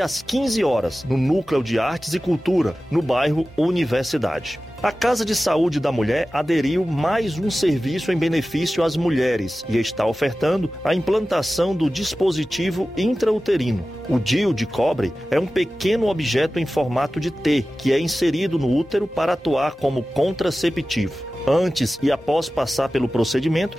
às 15 horas no Núcleo de Artes e Cultura, no bairro Universidade. A Casa de Saúde da Mulher aderiu mais um serviço em benefício às mulheres e está ofertando a implantação do dispositivo intrauterino. O DIU de cobre é um pequeno objeto em formato de T que é inserido no útero para atuar como contraceptivo. Antes e após passar pelo procedimento,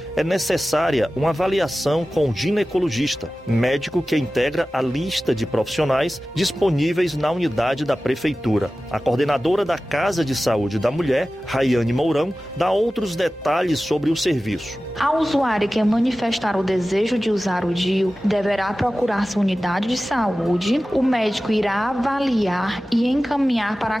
é necessária uma avaliação com o ginecologista, médico que integra a lista de profissionais disponíveis na unidade da Prefeitura. A coordenadora da Casa de Saúde da Mulher, Rayane Mourão, dá outros detalhes sobre o serviço. A usuária que manifestar o desejo de usar o DIU deverá procurar sua unidade de saúde. O médico irá avaliar e encaminhar para a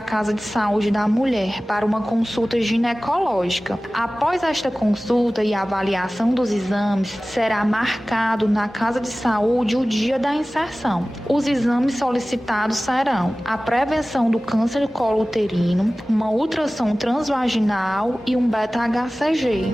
Casa de Saúde da Mulher para uma consulta ginecológica. Após esta consulta e avaliação dos exames, será marcado na Casa de Saúde o dia da inserção. Os exames solicitados serão a prevenção do câncer colo uterino, uma ultrassom transvaginal e um beta-HCG.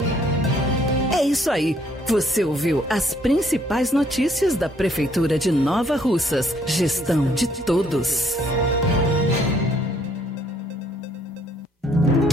É isso aí. Você ouviu as principais notícias da Prefeitura de Nova Russas. Gestão de todos.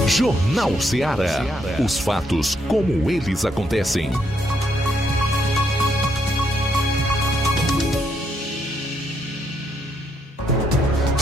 Jornal Ceará. Os fatos como eles acontecem.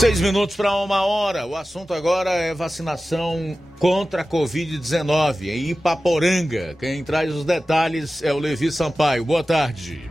Seis minutos para uma hora. O assunto agora é vacinação contra a Covid-19 em Ipaporanga. Quem traz os detalhes é o Levi Sampaio. Boa tarde.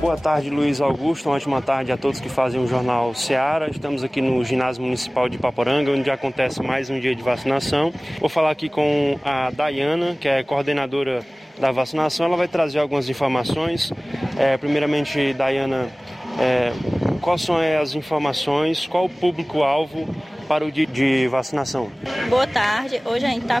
Boa tarde, Luiz Augusto. Uma ótima tarde a todos que fazem o Jornal Seara. Estamos aqui no Ginásio Municipal de Ipaporanga, onde acontece mais um dia de vacinação. Vou falar aqui com a Dayana, que é coordenadora da vacinação. Ela vai trazer algumas informações. É, primeiramente, Dayana, é, quais são as informações, qual o público-alvo para o dia de vacinação? Boa tarde. Hoje a gente está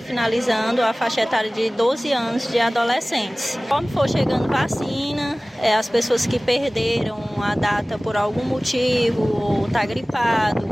finalizando a faixa etária de 12 anos de adolescentes. Como for chegando vacina, é, as pessoas que perderam a data por algum motivo ou tá gripado.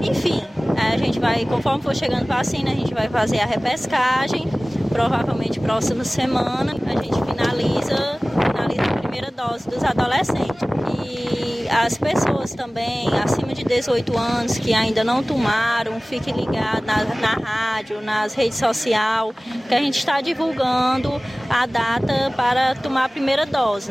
Enfim, a gente vai, conforme for chegando vacina, a gente vai fazer a repescagem. Provavelmente próxima semana a gente finaliza, finaliza a primeira dose dos adolescentes. E as pessoas também acima de 18 anos que ainda não tomaram, fiquem ligados na, na rádio, nas redes sociais, que a gente está divulgando a data para tomar a primeira dose,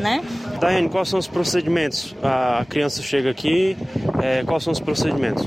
né? Daiane, quais são os procedimentos? A criança chega aqui, é, quais são os procedimentos?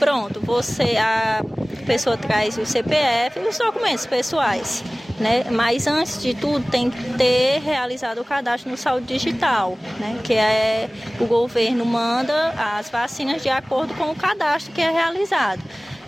Pronto, você, a pessoa traz o CPF e os documentos pessoais, né? Mas antes de tudo tem que ter realizado o cadastro no Saúde Digital, né? Que é o governo manda as vacinas de acordo com o cadastro que é realizado,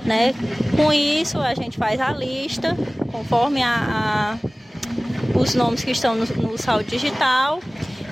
né? Com isso a gente faz a lista conforme a, a os nomes que estão no, no Saúde Digital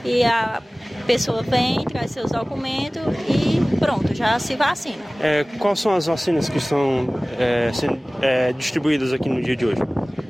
e a pessoa vem, traz seus documentos e pronto, já se vacina. É, quais são as vacinas que estão é, sendo é, distribuídas aqui no dia de hoje?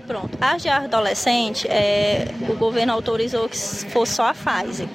Pronto. As de adolescente, é, o governo autorizou que fosse só a Pfizer.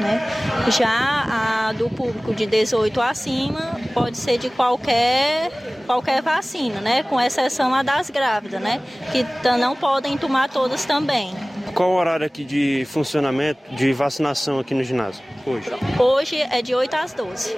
Né? Já a do público de 18 acima pode ser de qualquer, qualquer vacina, né? com exceção a das grávidas, né? que não podem tomar todas também. Qual o horário aqui de funcionamento, de vacinação aqui no ginásio hoje? Hoje é de 8 às 12.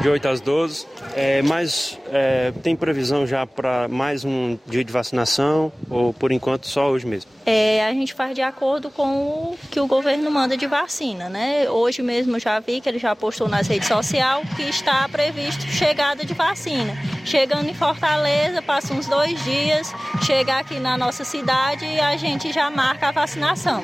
De 8 às 12. É, mas é, tem previsão já para mais um dia de vacinação ou por enquanto só hoje mesmo? É, a gente faz de acordo com o que o governo manda de vacina, né? Hoje mesmo já vi que ele já postou nas redes sociais que está previsto chegada de vacina. Chegando em Fortaleza, passa uns dois dias, chega aqui na nossa cidade e a gente já marca a vacinação.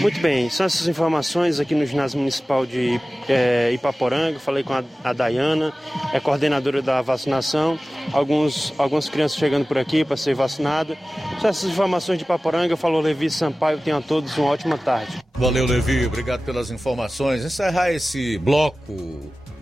Muito bem, são essas informações aqui no ginásio municipal de é, Ipaporanga. Falei com a, a Dayana, é coordenadora da vacinação. Alguns, algumas crianças chegando por aqui para ser vacinada. São essas informações de Ipaporanga. Falou Levi Sampaio. Tenham todos uma ótima tarde. Valeu, Levi. Obrigado pelas informações. Encerrar esse bloco,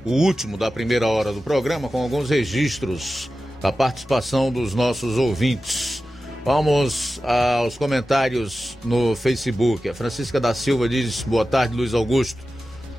o último da primeira hora do programa, com alguns registros da participação dos nossos ouvintes. Vamos aos comentários no Facebook. A Francisca da Silva diz: Boa tarde, Luiz Augusto.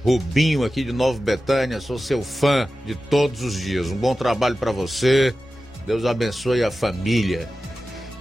Rubinho aqui de Nova Betânia, sou seu fã de todos os dias. Um bom trabalho para você. Deus abençoe a família.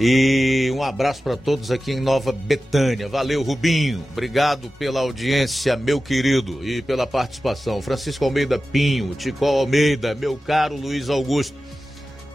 E um abraço para todos aqui em Nova Betânia. Valeu, Rubinho. Obrigado pela audiência, meu querido, e pela participação. Francisco Almeida Pinho, Tico Almeida, meu caro Luiz Augusto.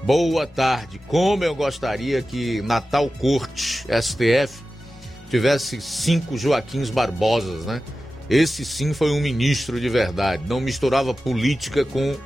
Boa tarde. Como eu gostaria que Natal Corte, STF, tivesse cinco Joaquins Barbosas, né? Esse sim foi um ministro de verdade. Não misturava política com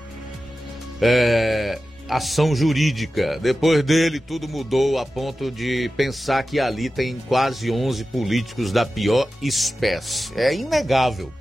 é, ação jurídica. Depois dele, tudo mudou a ponto de pensar que ali tem quase 11 políticos da pior espécie. É inegável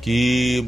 que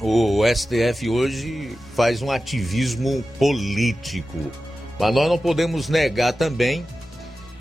o STF hoje faz um ativismo político. Mas nós não podemos negar também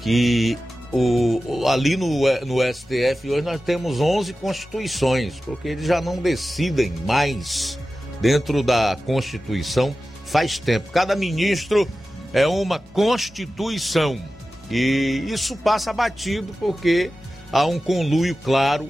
que o, ali no, no STF hoje nós temos 11 constituições, porque eles já não decidem mais dentro da Constituição faz tempo. Cada ministro é uma constituição. E isso passa batido porque há um conluio claro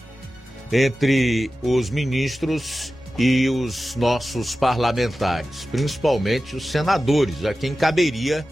entre os ministros e os nossos parlamentares, principalmente os senadores, a quem caberia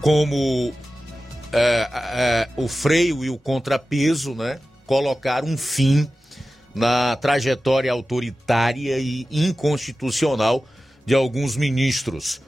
como é, é, o freio e o contrapeso, né? Colocar um fim na trajetória autoritária e inconstitucional de alguns ministros.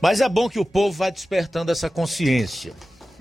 Mas é bom que o povo vá despertando essa consciência.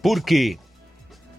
Por quê?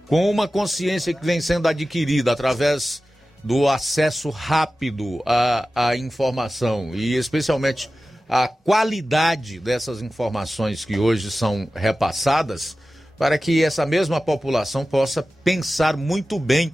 Com uma consciência que vem sendo adquirida através do acesso rápido à, à informação e especialmente a qualidade dessas informações que hoje são repassadas, para que essa mesma população possa pensar muito bem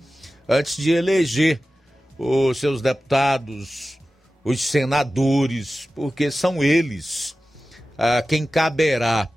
antes de eleger os seus deputados, os senadores, porque são eles a quem caberá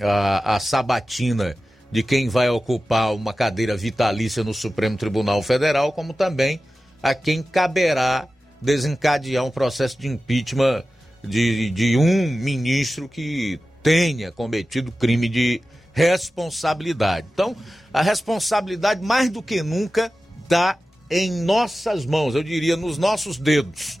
a, a sabatina de quem vai ocupar uma cadeira vitalícia no Supremo Tribunal Federal, como também a quem caberá desencadear um processo de impeachment de, de um ministro que tenha cometido crime de responsabilidade. Então, a responsabilidade mais do que nunca está em nossas mãos, eu diria nos nossos dedos,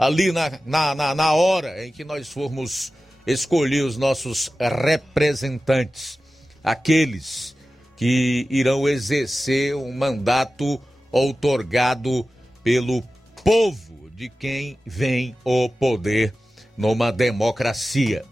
ali na, na, na, na hora em que nós formos escolher os nossos representantes, aqueles que irão exercer um mandato outorgado pelo povo de quem vem o poder numa democracia.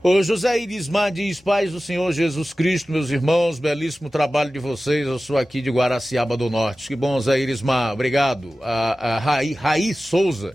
O José Irismar diz, paz do Senhor Jesus Cristo, meus irmãos, belíssimo trabalho de vocês, eu sou aqui de Guaraciaba do Norte. Que bom, Zé Irismar, obrigado. A, a Raí, Raí Souza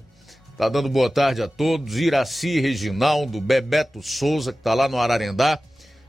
tá dando boa tarde a todos. Iraci Reginaldo, Bebeto Souza, que tá lá no Ararendá.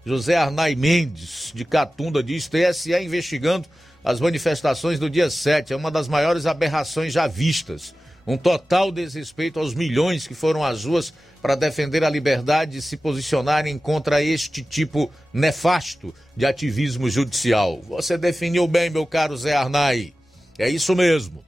José Arnai Mendes, de Catunda, diz, TSE investigando as manifestações do dia 7, é uma das maiores aberrações já vistas. Um total desrespeito aos milhões que foram às ruas para defender a liberdade e se posicionarem contra este tipo nefasto de ativismo judicial. Você definiu bem, meu caro Zé Arnai. É isso mesmo.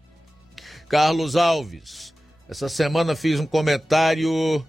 Carlos Alves, essa semana fiz um comentário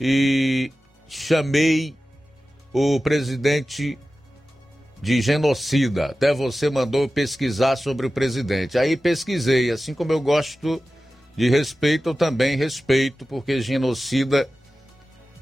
e chamei o presidente de genocida. Até você mandou pesquisar sobre o presidente. Aí pesquisei, assim como eu gosto de respeito, eu também respeito, porque genocida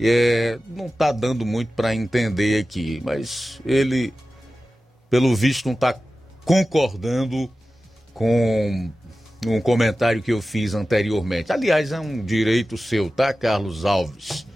é, não está dando muito para entender aqui, mas ele, pelo visto, não está concordando com um comentário que eu fiz anteriormente. Aliás, é um direito seu, tá, Carlos Alves?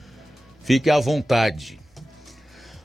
Fique à vontade.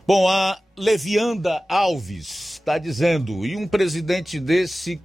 Bom, a Levianda Alves está dizendo, e um presidente desse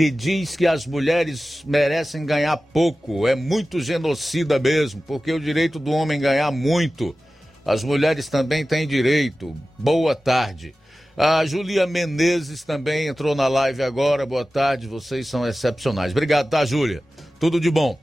que diz que as mulheres merecem ganhar pouco. É muito genocida mesmo, porque o direito do homem ganhar muito. As mulheres também têm direito. Boa tarde. A Julia Menezes também entrou na live agora. Boa tarde, vocês são excepcionais. Obrigado, tá, Júlia? Tudo de bom.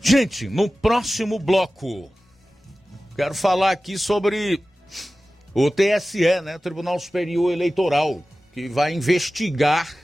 Gente, no próximo bloco, quero falar aqui sobre o TSE, né? Tribunal Superior Eleitoral, que vai investigar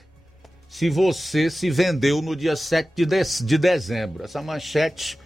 se você se vendeu no dia 7 de, de, de dezembro. Essa manchete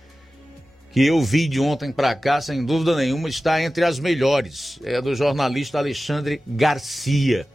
que eu vi de ontem para cá, sem dúvida nenhuma, está entre as melhores. É do jornalista Alexandre Garcia.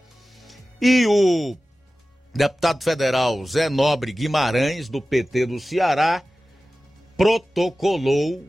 E o deputado federal Zé Nobre Guimarães, do PT do Ceará, protocolou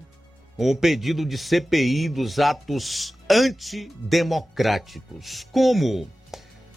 o pedido de CPI dos atos antidemocráticos. Como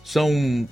são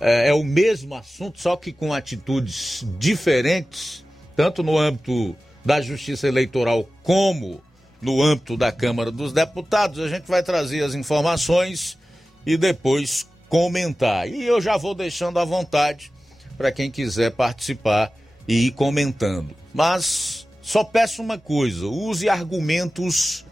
é, é o mesmo assunto, só que com atitudes diferentes, tanto no âmbito da Justiça Eleitoral como no âmbito da Câmara dos Deputados. A gente vai trazer as informações e depois comentar. E eu já vou deixando à vontade para quem quiser participar e ir comentando. Mas só peço uma coisa: use argumentos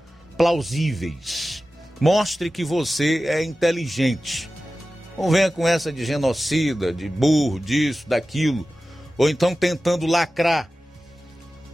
plausíveis. Mostre que você é inteligente. Não venha com essa de genocida, de burro, disso, daquilo, ou então tentando lacrar.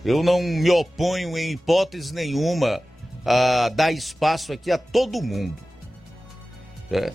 Eu não me oponho em hipótese nenhuma a dar espaço aqui a todo mundo. É,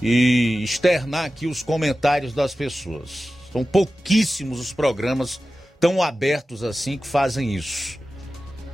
e externar aqui os comentários das pessoas. São pouquíssimos os programas tão abertos assim que fazem isso.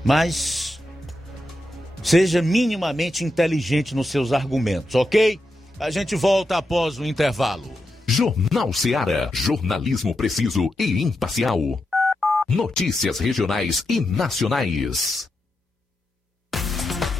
Mas seja minimamente inteligente nos seus argumentos, ok? A gente volta após o intervalo. Jornal Seara. Jornalismo preciso e imparcial. Notícias regionais e nacionais.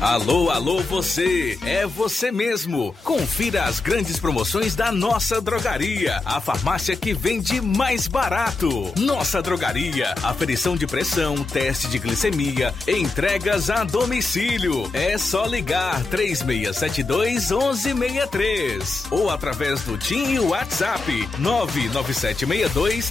Alô, alô, você! É você mesmo! Confira as grandes promoções da nossa drogaria, a farmácia que vende mais barato. Nossa drogaria, aferição de pressão, teste de glicemia, entregas a domicílio. É só ligar 3672 1163 ou através do TIM e WhatsApp 99762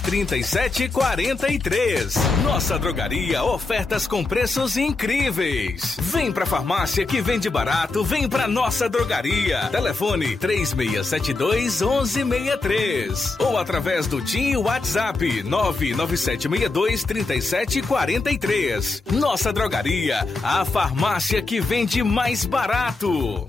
3743. Nossa drogaria, ofertas com preços incríveis. Vem pra farmácia farmácia que vende barato, vem pra nossa drogaria. Telefone 3672 1163 ou através do TIM WhatsApp 99762 3743. Nossa drogaria, a farmácia que vende mais barato.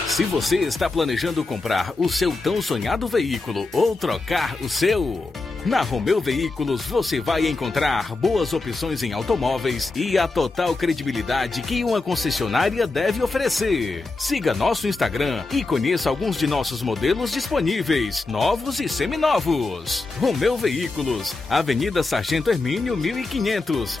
Se você está planejando comprar o seu tão sonhado veículo ou trocar o seu Na Romeu Veículos você vai encontrar boas opções em automóveis e a total credibilidade que uma concessionária deve oferecer. Siga nosso Instagram e conheça alguns de nossos modelos disponíveis, novos e seminovos. Romeu Veículos, Avenida Sargento Hermínio 1500,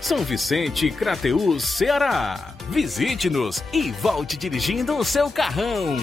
São Vicente, Crateús, Ceará. Visite-nos e volte dirigindo o seu carrão.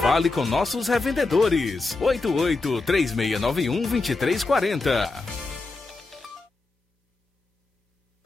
Fale com nossos revendedores. 88 3691 2340.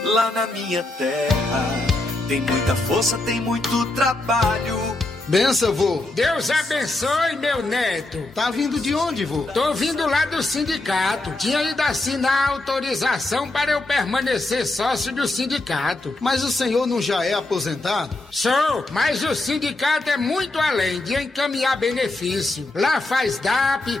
Lá na minha terra tem muita força, tem muito trabalho. Benção, vô. Deus abençoe, meu neto. Tá vindo de onde, vô? Tô vindo lá do sindicato. Tinha ido assinar a autorização para eu permanecer sócio do sindicato. Mas o senhor não já é aposentado? Sou, mas o sindicato é muito além de encaminhar benefício. Lá faz DAP,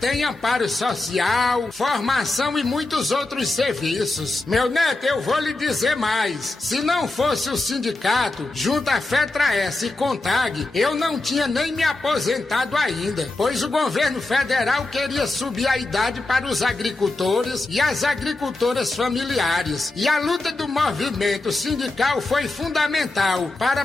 tem amparo social, formação e muitos outros serviços. Meu neto, eu vou lhe dizer mais. Se não fosse o sindicato, junto a Fetra S e Contag, eu não não tinha nem me aposentado ainda, pois o governo federal queria subir a idade para os agricultores e as agricultoras familiares. E a luta do movimento sindical foi fundamental para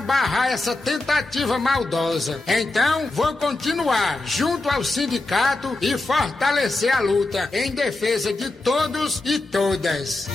barrar essa tentativa maldosa. Então, vou continuar junto ao sindicato e fortalecer a luta em defesa de todos e todas.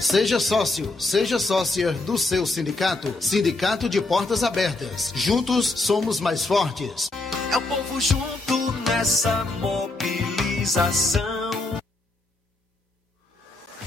Seja sócio, seja sócia do seu sindicato. Sindicato de Portas Abertas. Juntos somos mais fortes. É o povo junto nessa mobilização.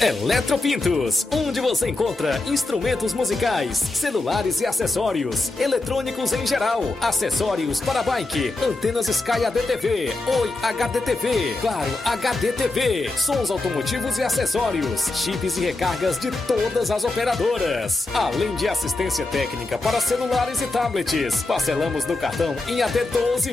Eletropintos, onde você encontra instrumentos musicais, celulares e acessórios, eletrônicos em geral, acessórios para bike, antenas Sky ADTV, Oi HDTV, Claro HDTV, sons automotivos e acessórios, chips e recargas de todas as operadoras, além de assistência técnica para celulares e tablets. Parcelamos no cartão em até 12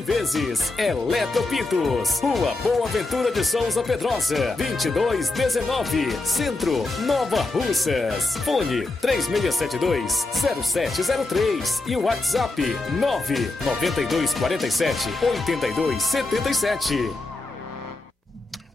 vezes. Eletropintos, Rua Boa Ventura de Souza Pedrosa, 2219. Centro, Nova Russas. Fone 3672-0703 e WhatsApp 99247-8277.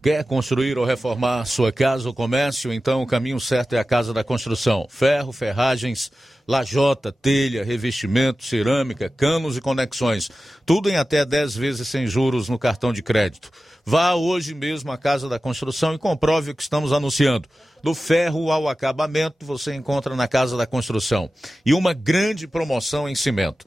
Quer construir ou reformar sua casa ou comércio? Então o caminho certo é a Casa da Construção. Ferro, ferragens, lajota, telha, revestimento, cerâmica, canos e conexões. Tudo em até 10 vezes sem juros no cartão de crédito. Vá hoje mesmo à Casa da Construção e comprove o que estamos anunciando. Do ferro ao acabamento, você encontra na Casa da Construção. E uma grande promoção em cimento.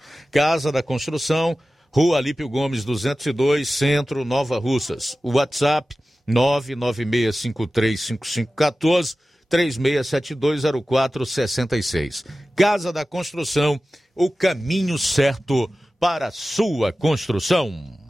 Casa da Construção, Rua Alípio Gomes, 202, Centro, Nova Russas. WhatsApp 996535514 36720466. Casa da Construção, o caminho certo para sua construção.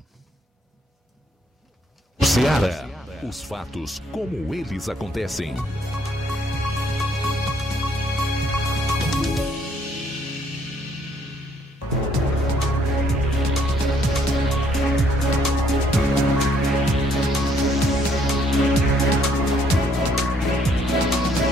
Seara. Os fatos como eles acontecem.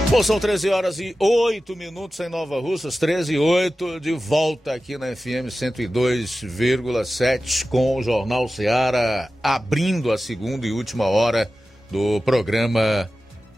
Bom, são 13 horas e 8 minutos em Nova Russas, 13 e 8, de volta aqui na FM 102,7 com o Jornal Seara, abrindo a segunda e última hora do programa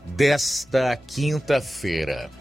desta quinta-feira.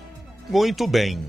Muito bem.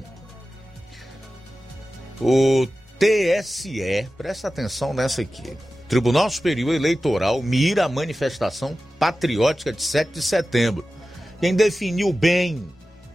O TSE, presta atenção nessa aqui. Tribunal Superior Eleitoral mira a manifestação patriótica de 7 de setembro. Quem definiu bem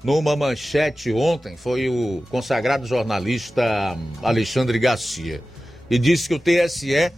numa manchete ontem foi o consagrado jornalista Alexandre Garcia. E disse que o TSE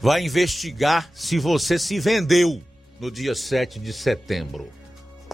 vai investigar se você se vendeu no dia 7 de setembro.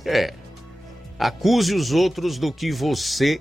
É. Acuse os outros do que você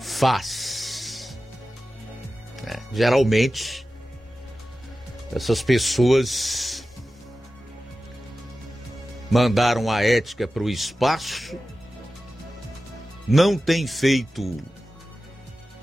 faz. Né? Geralmente, essas pessoas mandaram a ética para o espaço, não têm feito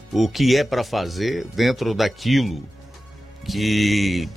o que é para fazer dentro daquilo que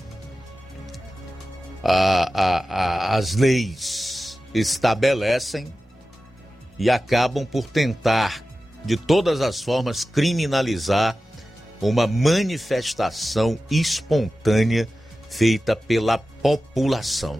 a, a, a, as leis estabelecem e acabam por tentar, de todas as formas, criminalizar uma manifestação espontânea feita pela população.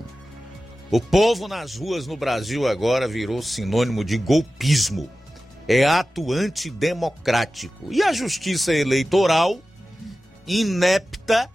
O povo nas ruas no Brasil agora virou sinônimo de golpismo. É ato antidemocrático. E a justiça eleitoral, inepta,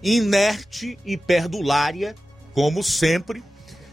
inerte e perdulária, como sempre,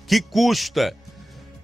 que custa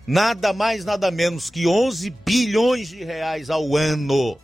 nada mais, nada menos que 11 bilhões de reais ao ano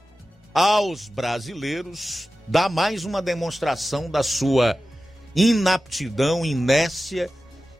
aos brasileiros, dá mais uma demonstração da sua inaptidão, inércia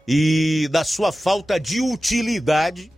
e da sua falta de utilidade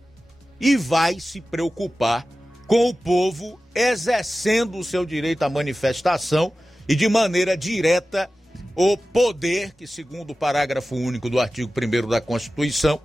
e vai se preocupar com o povo exercendo o seu direito à manifestação e de maneira direta o poder que, segundo o parágrafo único do artigo 1 da Constituição,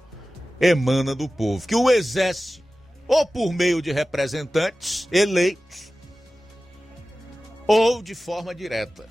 emana do povo, que o exerce ou por meio de representantes eleitos ou de forma direta.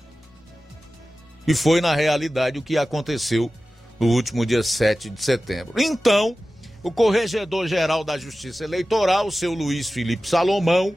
E foi, na realidade, o que aconteceu no último dia 7 de setembro. Então, o Corregedor-Geral da Justiça Eleitoral, seu Luiz Felipe Salomão,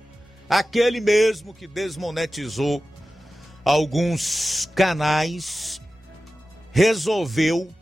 aquele mesmo que desmonetizou alguns canais, resolveu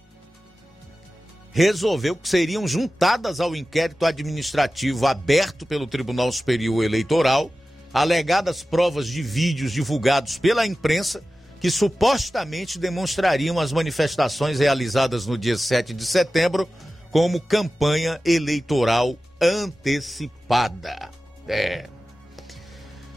resolveu que seriam juntadas ao inquérito administrativo aberto pelo Tribunal Superior Eleitoral alegadas provas de vídeos divulgados pela imprensa que supostamente demonstrariam as manifestações realizadas no dia 7 de setembro como campanha eleitoral antecipada. É.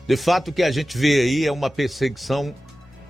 De fato, o que a gente vê aí é uma perseguição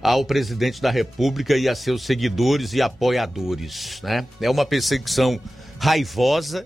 ao presidente da República e a seus seguidores e apoiadores, né? É uma perseguição raivosa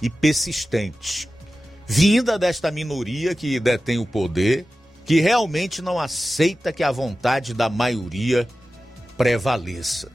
e persistente, vinda desta minoria que detém o poder, que realmente não aceita que a vontade da maioria prevaleça.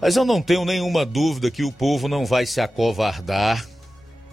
Mas eu não tenho nenhuma dúvida que o povo não vai se acovardar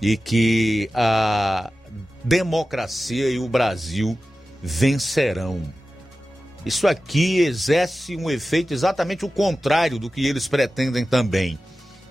e que a democracia e o Brasil vencerão. Isso aqui exerce um efeito exatamente o contrário do que eles pretendem também,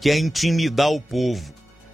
que é intimidar o povo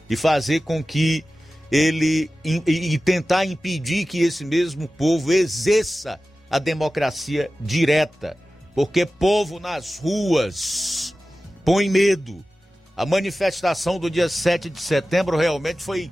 e fazer com que ele e, tentar impedir que esse mesmo povo exerça a democracia direta, porque povo nas ruas põe medo. A manifestação do dia 7 de setembro realmente foi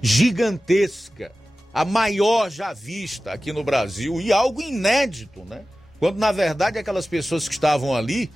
gigantesca, a maior já vista aqui no Brasil e algo inédito, né? Quando na verdade aquelas pessoas que estavam ali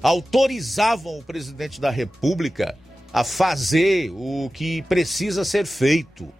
autorizavam o presidente da República a fazer o que precisa ser feito.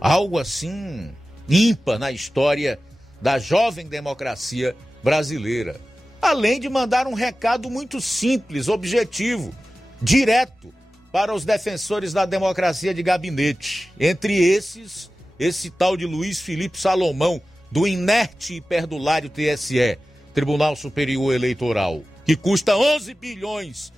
Algo assim ímpar na história da jovem democracia brasileira. Além de mandar um recado muito simples, objetivo, direto para os defensores da democracia de gabinete. Entre esses, esse tal de Luiz Felipe Salomão, do inerte e perdulário TSE, Tribunal Superior Eleitoral que custa 11 bilhões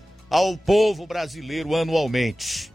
ao povo brasileiro anualmente,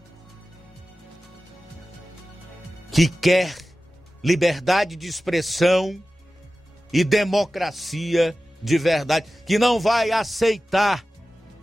que quer liberdade de expressão e democracia de verdade, que não vai aceitar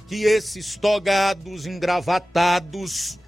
que esses togados engravatados,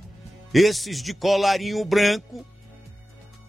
esses de colarinho branco,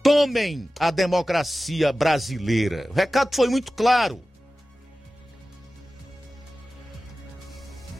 tomem a democracia brasileira. O recado foi muito claro.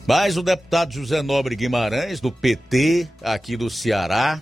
Mas o deputado José Nobre Guimarães, do PT, aqui do Ceará,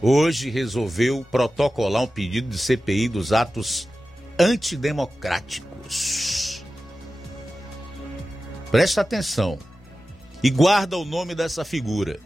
hoje resolveu protocolar um pedido de CPI dos atos antidemocráticos. Presta atenção e guarda o nome dessa figura.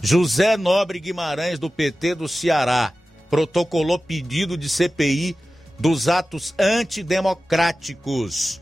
José Nobre Guimarães, do PT do Ceará, protocolou pedido de CPI dos atos antidemocráticos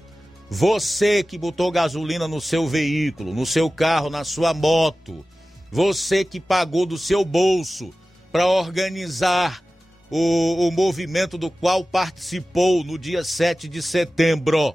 você que botou gasolina no seu veículo, no seu carro, na sua moto, você que pagou do seu bolso para organizar o, o movimento do qual participou no dia 7 de setembro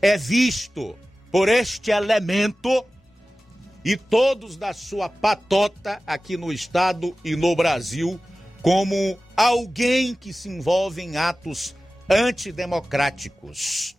é visto por este elemento e todos da sua patota aqui no estado e no Brasil como alguém que se envolve em atos antidemocráticos.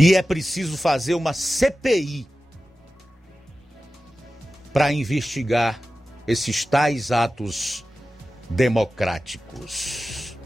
E é preciso fazer uma CPI para investigar esses tais atos democráticos.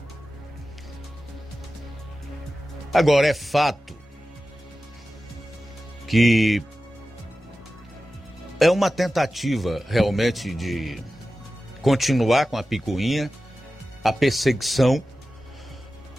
Agora, é fato que é uma tentativa realmente de continuar com a picuinha, a perseguição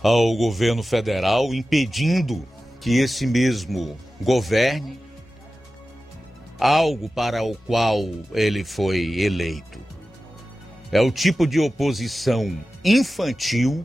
ao governo federal, impedindo que esse mesmo governe algo para o qual ele foi eleito. É o tipo de oposição infantil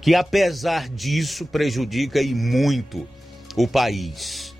que, apesar disso, prejudica e muito o país,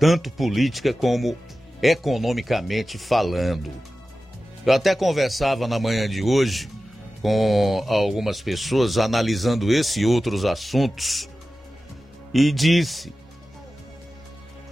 tanto política como economicamente falando. Eu até conversava na manhã de hoje com algumas pessoas analisando esse e outros assuntos e disse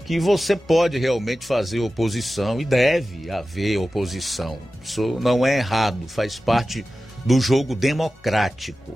que você pode realmente fazer oposição e deve haver oposição. Isso não é errado, faz parte do jogo democrático.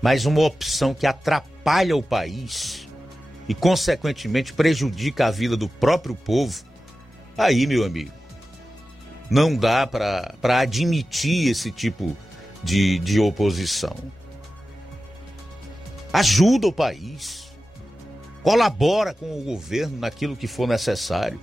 Mas uma opção que atrapalha o país e, consequentemente, prejudica a vida do próprio povo, aí, meu amigo, não dá para admitir esse tipo de, de oposição. Ajuda o país colabora com o governo naquilo que for necessário.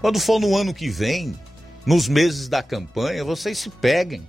Quando for no ano que vem, nos meses da campanha, vocês se peguem.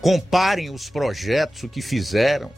Comparem os projetos, o que fizeram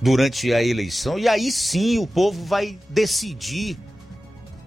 durante a eleição, e aí sim o povo vai decidir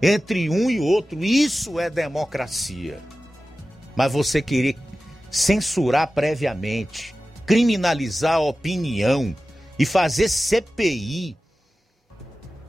entre um e outro. Isso é democracia. Mas você querer censurar previamente, criminalizar a opinião e fazer CPI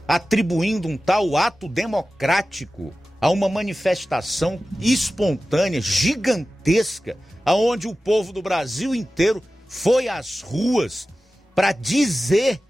atribuindo um tal ato democrático a uma manifestação espontânea, gigantesca, aonde o povo do Brasil inteiro foi às ruas para dizer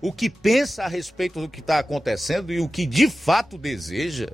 o que pensa a respeito do que está acontecendo e o que de fato deseja.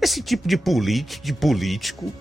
Esse tipo de de político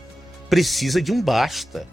precisa de um basta.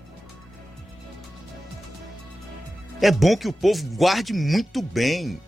É bom que o povo guarde muito bem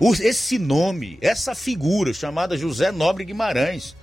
esse nome, essa figura chamada José Nobre Guimarães,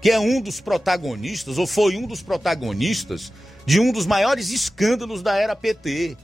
que é um dos protagonistas, ou foi um dos protagonistas, de um dos maiores escândalos da era PT.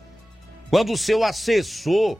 Quando o seu assessor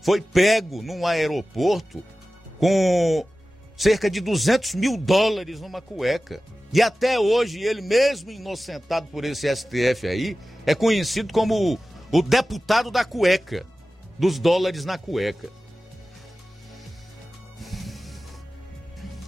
foi pego num aeroporto com cerca de 200 mil dólares numa cueca. E até hoje, ele mesmo inocentado por esse STF aí, é conhecido como o, deputado da cueca, dos dólares na cueca.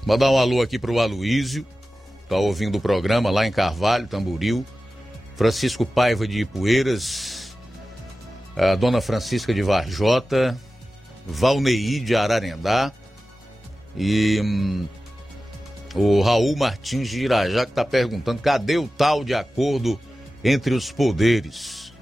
Mandar um alô aqui pro Aloísio, tá ouvindo o programa lá em Carvalho, Tamboril. Francisco Paiva de Ipueiras, a dona Francisca de Varjota, Valneí de Ararendá e hum, o Raul Martins de Irajá que está perguntando cadê o tal de acordo entre os poderes.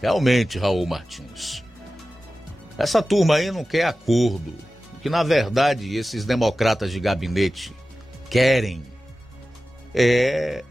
Realmente, Raul Martins. Essa turma aí não quer acordo que na verdade esses democratas de gabinete querem é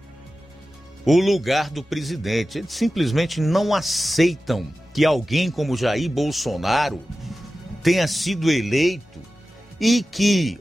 o lugar do presidente. Eles simplesmente não aceitam que alguém como Jair Bolsonaro tenha sido eleito e que,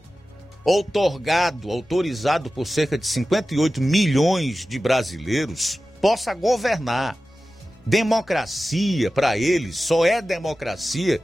outorgado, autorizado por cerca de 58 milhões de brasileiros, possa governar. Democracia, para eles, só é democracia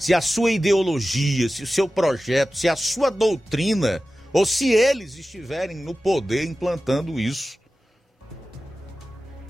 se a sua ideologia, se o seu projeto, se a sua doutrina, ou se eles estiverem no poder implantando isso.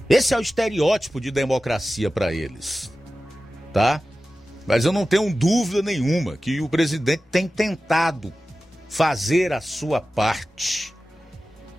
Esse é o estereótipo de democracia para eles, tá? Mas eu não tenho dúvida nenhuma que o presidente tem tentado fazer a sua parte.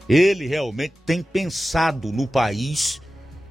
Ele realmente tem pensado no país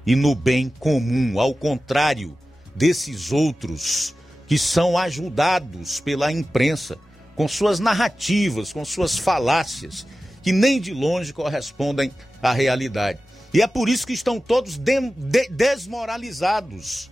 e no bem comum, ao contrário desses outros que são ajudados pela imprensa com suas narrativas, com suas falácias que nem de longe correspondem à realidade. E é por isso que estão todos de, de, desmoralizados,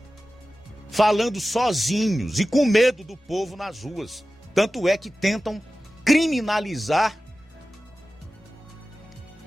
falando sozinhos e com medo do povo nas ruas. Tanto é que tentam criminalizar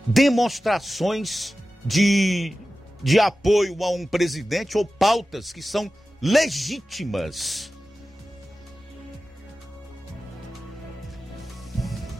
demonstrações de, de apoio a um presidente ou pautas que são legítimas.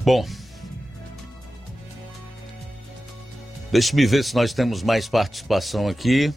Bom, deixa-me ver se nós temos mais participação aqui.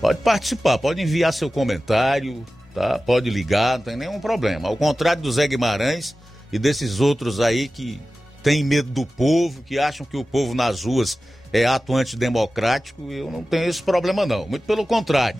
Pode participar, pode enviar seu comentário, tá? Pode ligar, não tem nenhum problema. Ao contrário do Zé Guimarães e desses outros aí que têm medo do povo, que acham que o povo nas ruas é ato antidemocrático, eu não tenho esse problema não. Muito pelo contrário.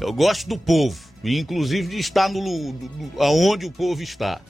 Eu gosto do povo, inclusive de estar no, no aonde o povo está.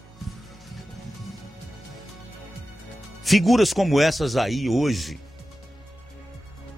Figuras como essas aí hoje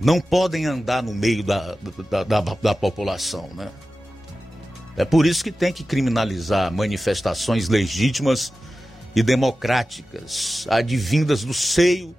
não podem andar no meio da, da, da, da, população, né? É por isso que tem que criminalizar manifestações legítimas e democráticas, advindas do seio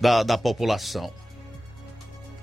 da, da população.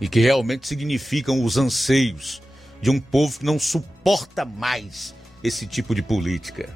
E que realmente significam os anseios de um povo que não suporta mais esse tipo de política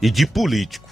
e de político.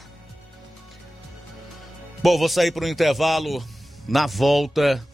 Bom, vou sair para o intervalo. Na volta,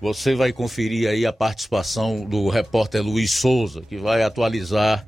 você vai conferir aí a participação do repórter Luiz Souza, que vai atualizar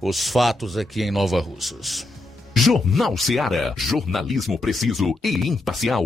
os fatos aqui em Nova Russas. Jornal Seara. Jornalismo preciso e imparcial.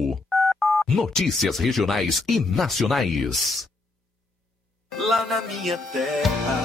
Notícias regionais e nacionais. Lá na minha terra.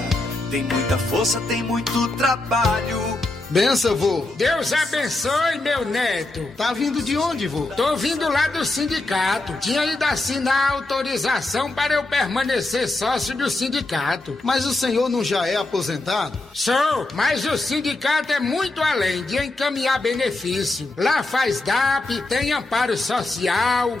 Tem muita força, tem muito trabalho Benção, vô. Deus abençoe, meu neto. Tá vindo de onde, vô? Tô vindo lá do sindicato. Tinha ido assinar a autorização para eu permanecer sócio do sindicato. Mas o senhor não já é aposentado? Sou, mas o sindicato é muito além de encaminhar benefício. Lá faz DAP, tem amparo social,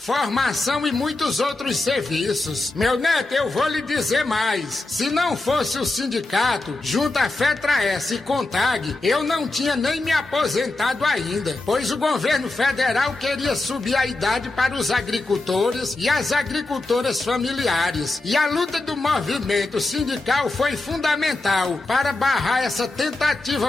formação e muitos outros serviços. Meu neto, eu vou lhe dizer mais. Se não fosse o sindicato, junto à Fetra S e Contag, eu não não tinha nem me aposentado ainda, pois o governo federal queria subir a idade para os agricultores e as agricultoras familiares. E a luta do movimento sindical foi fundamental para barrar essa tentativa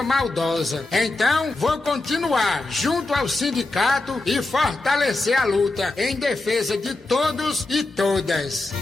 maldosa. Então, vou continuar junto ao sindicato e fortalecer a luta em defesa de todos e todas.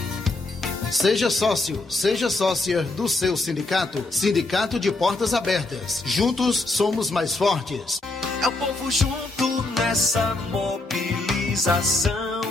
Seja sócio, seja sócia do seu sindicato. Sindicato de Portas Abertas. Juntos somos mais fortes. É o povo junto nessa mobilização.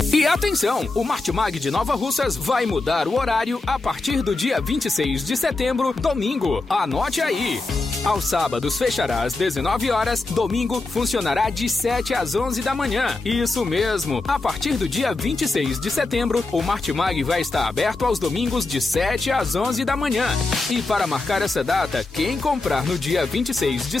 E atenção, o Martimag de Nova Russas vai mudar o horário a partir do dia 26 de setembro, domingo. Anote aí. Aos sábados fechará às 19 horas, domingo funcionará de 7 às 11 da manhã. Isso mesmo. A partir do dia 26 de setembro, o Martimag vai estar aberto aos domingos de 7 às 11 da manhã. E para marcar essa data, quem comprar no dia 26 de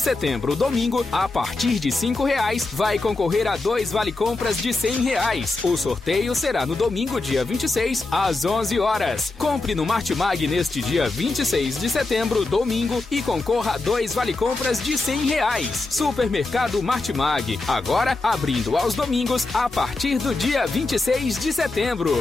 setembro, domingo, a partir de 5 reais, vai concorrer a dois vale compras de 100 reais. O sorteio sorteio será no domingo, dia 26, às 11 horas. Compre no Martimag neste dia 26 de setembro, domingo, e concorra a dois vale-compras de 100 reais. Supermercado Martimag, agora abrindo aos domingos a partir do dia 26 de setembro.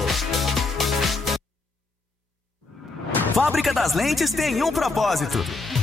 Fábrica das Lentes tem um propósito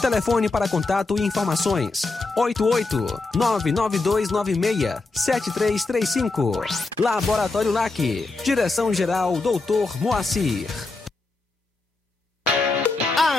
Telefone para contato e informações: 88-99296-7335. Laboratório LAC. Direção-Geral Doutor Moacir.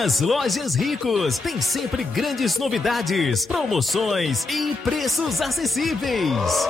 As lojas Ricos têm sempre grandes novidades, promoções e preços acessíveis.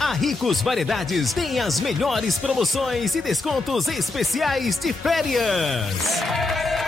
A Ricos Variedades tem as melhores promoções e descontos especiais de férias.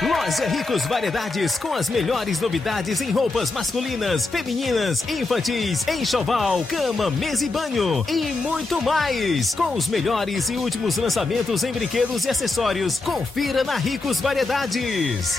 Loja Ricos Variedades com as melhores novidades em roupas masculinas, femininas, infantis, enxoval, cama, mesa e banho e muito mais. Com os melhores e últimos lançamentos em brinquedos e acessórios, confira na Ricos Variedades.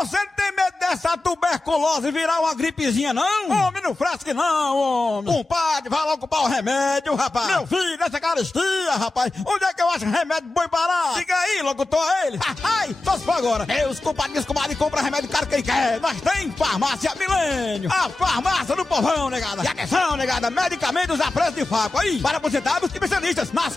Você não tem medo dessa tuberculose virar uma gripezinha, não? Homem, não frasque não, homem. Compadre, vai logo comprar o remédio, rapaz. Meu filho, essa caristia, rapaz. Onde é que eu acho remédio bom parar? Diga aí, locutor, ele. Ai, só se for agora. Meus compadres, comadre, compra remédio caro quem quer. Nós tem farmácia Milênio. A farmácia do povão, negada. E atenção, negada, medicamentos a preço de faco. Aí, para aposentados e especialistas. Nas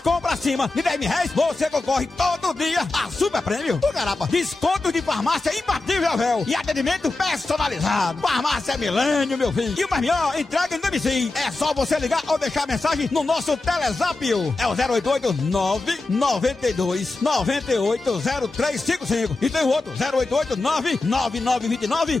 compras acima de 10 mil reais, você concorre todo dia a super prêmio. Do garapa, desconto de farmácia imbatível, E atendimento personalizado. Farmácia Milênio, meu filho. E o melhor, entrega em domicílio. É só você ligar ou deixar mensagem no nosso Telezap. É o 088 992 98 0355. E tem o outro, 088 99929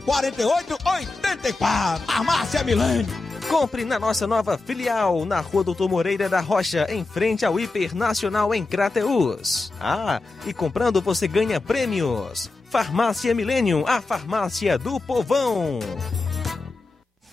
4884. Farmácia Milênio. Compre na nossa nova filial, na Rua Doutor Moreira da Rocha, em frente ao Hiper Nacional em Crateus. Ah, e comprando você ganha prêmios. Farmácia Millennium, a farmácia do povão.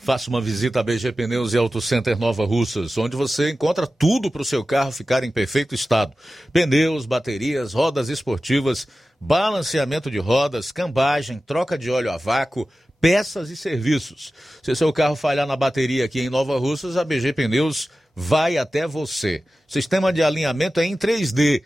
Faça uma visita a BG Pneus e Auto Center Nova Russas, onde você encontra tudo para o seu carro ficar em perfeito estado: pneus, baterias, rodas esportivas, balanceamento de rodas, cambagem, troca de óleo a vácuo, peças e serviços. Se seu carro falhar na bateria aqui em Nova Russas, a BG Pneus vai até você. Sistema de alinhamento é em 3D.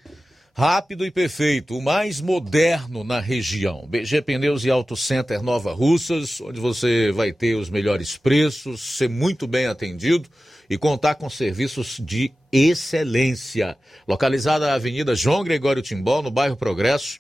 Rápido e perfeito, o mais moderno na região. BG Pneus e Auto Center Nova Russas, onde você vai ter os melhores preços, ser muito bem atendido e contar com serviços de excelência. Localizada na Avenida João Gregório Timbó, no bairro Progresso,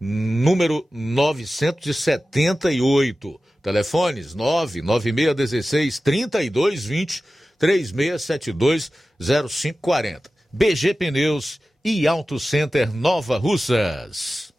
número 978. Telefones 99616 3220 3672 0540. BG Pneus e Auto Center Nova Russas.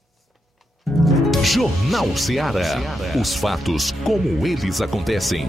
Jornal Ceará. Os fatos como eles acontecem.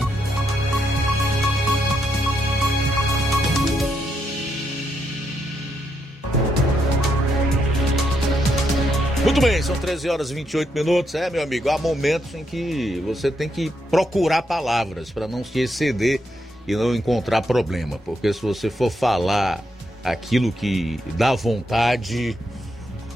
Muito bem, são 13 horas e 28 minutos. É, meu amigo, há momentos em que você tem que procurar palavras para não se exceder e não encontrar problema. Porque se você for falar aquilo que dá vontade,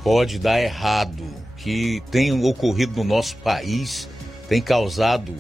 pode dar errado. Que tem ocorrido no nosso país, tem causado,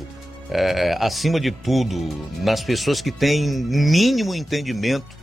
é, acima de tudo, nas pessoas que têm um mínimo entendimento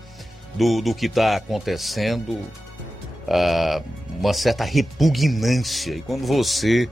do, do que está acontecendo, ah, uma certa repugnância. E quando você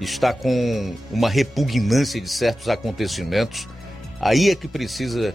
está com uma repugnância de certos acontecimentos, aí é que precisa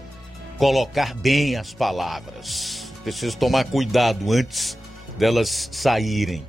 colocar bem as palavras. Precisa tomar cuidado antes delas saírem.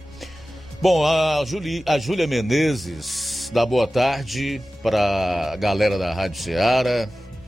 Bom, a, Juli, a Júlia Menezes dá boa tarde para a galera da Rádio Ceará.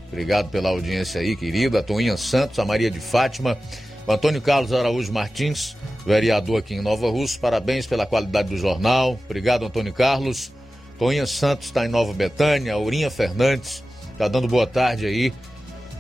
Obrigado pela audiência aí, querida. A Toinha Santos, a Maria de Fátima, o Antônio Carlos Araújo Martins, vereador aqui em Nova Russa. Parabéns pela qualidade do jornal. Obrigado, Antônio Carlos. Toinha Santos está em Nova Betânia. Aurinha Fernandes está dando boa tarde aí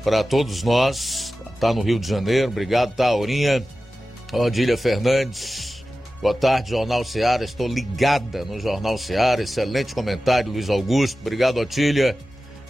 para todos nós. Está no Rio de Janeiro. Obrigado, tá, Aurinha? Odília Fernandes. Boa tarde, Jornal Seara. Estou ligada no Jornal Seara. Excelente comentário, Luiz Augusto. Obrigado, Otília.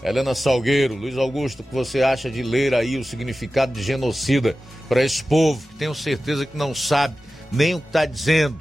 Helena Salgueiro, Luiz Augusto, o que você acha de ler aí o significado de genocida para esse povo que tenho certeza que não sabe nem o que está dizendo?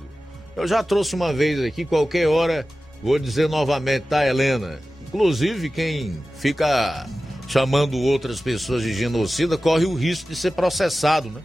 Eu já trouxe uma vez aqui, qualquer hora vou dizer novamente, tá, Helena? Inclusive, quem fica chamando outras pessoas de genocida corre o risco de ser processado, né?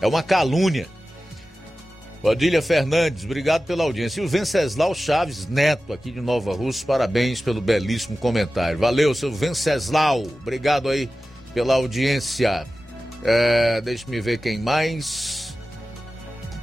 É uma calúnia. Padilha Fernandes, obrigado pela audiência. E o Venceslau Chaves Neto, aqui de Nova Rússia, parabéns pelo belíssimo comentário. Valeu, seu Venceslau. Obrigado aí pela audiência. É, Deixa-me ver quem mais.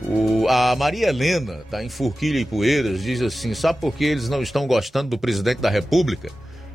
O, a Maria Helena, tá em Forquilha e Poeiras, diz assim: sabe por que eles não estão gostando do presidente da República?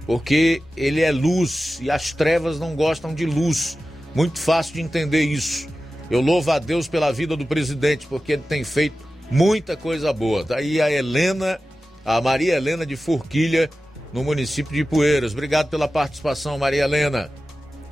Porque ele é luz e as trevas não gostam de luz. Muito fácil de entender isso. Eu louvo a Deus pela vida do presidente, porque ele tem feito muita coisa boa. Daí tá a Helena, a Maria Helena de Forquilha, no município de Poeiras. Obrigado pela participação, Maria Helena.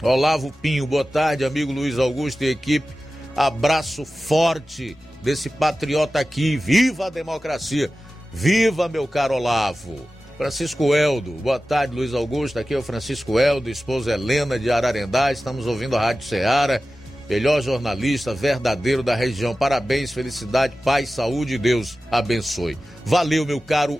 Olavo Pinho, boa tarde, amigo Luiz Augusto e equipe. Abraço forte desse patriota aqui. Viva a democracia! Viva, meu caro Olavo! Francisco Eldo, boa tarde, Luiz Augusto. Aqui é o Francisco Eldo, esposa Helena de Ararendá. Estamos ouvindo a Rádio Ceará melhor jornalista verdadeiro da região. Parabéns, felicidade, paz, saúde e Deus abençoe. Valeu, meu caro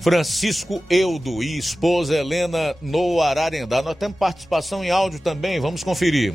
Francisco Eudo e esposa Helena no Ararendá. Nós temos participação em áudio também, vamos conferir.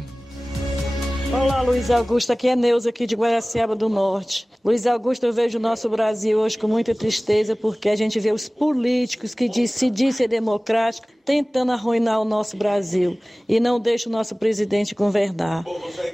Olá, Luiz Augusto. Aqui é Neuza, aqui de Guaraciaba do Norte. Luiz Augusto, eu vejo o nosso Brasil hoje com muita tristeza porque a gente vê os políticos que diz, se diz ser democrático tentando arruinar o nosso Brasil e não deixa o nosso presidente governar.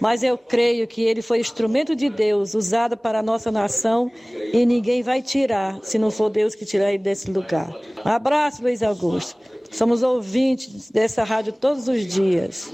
Mas eu creio que ele foi instrumento de Deus, usado para a nossa nação e ninguém vai tirar, se não for Deus que tirar ele desse lugar. Um abraço, Luiz Augusto. Somos ouvintes dessa rádio todos os dias.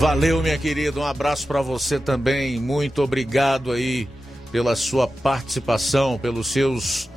Valeu, minha querida. Um abraço para você também. Muito obrigado aí pela sua participação, pelos seus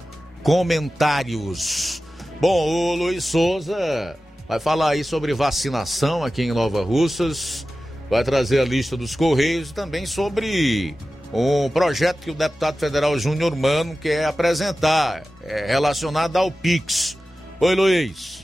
comentários. Bom, o Luiz Souza vai falar aí sobre vacinação aqui em Nova Russas, vai trazer a lista dos Correios e também sobre um projeto que o deputado federal Júnior Mano quer apresentar, é relacionado ao Pix. Oi, Luiz.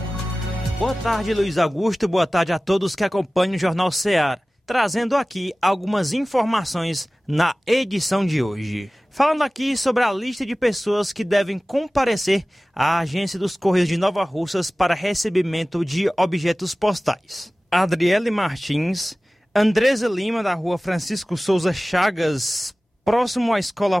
Boa tarde, Luiz Augusto. Boa tarde a todos que acompanham o Jornal Ceará. Trazendo aqui algumas informações na edição de hoje. Falando aqui sobre a lista de pessoas que devem comparecer à agência dos Correios de Nova Russas para recebimento de objetos postais. Adriele Martins, Andresa Lima, da rua Francisco Souza Chagas, próximo à escola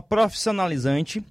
profissionalizante,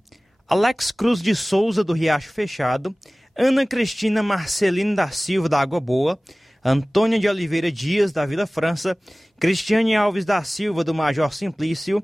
Alex Cruz de Souza, do Riacho Fechado, Ana Cristina Marcelino da Silva, da Água Boa, Antônia de Oliveira Dias, da Vila França, Cristiane Alves da Silva, do Major Simplício,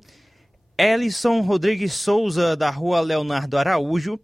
Ellison Rodrigues Souza, da Rua Leonardo Araújo,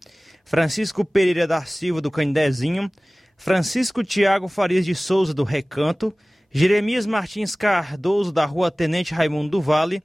Francisco Pereira da Silva, do Candezinho, Francisco Tiago Farias de Souza, do Recanto, Jeremias Martins Cardoso, da Rua Tenente Raimundo do Vale,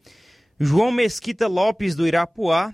João Mesquita Lopes, do Irapuá,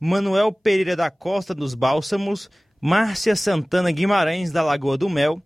Manuel Pereira da Costa, dos Bálsamos, Márcia Santana Guimarães, da Lagoa do Mel,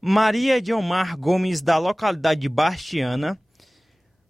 Maria de Omar Gomes, da localidade de Bastiana,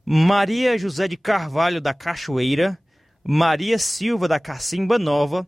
Maria José de Carvalho, da Cachoeira, Maria Silva, da Cacimba Nova,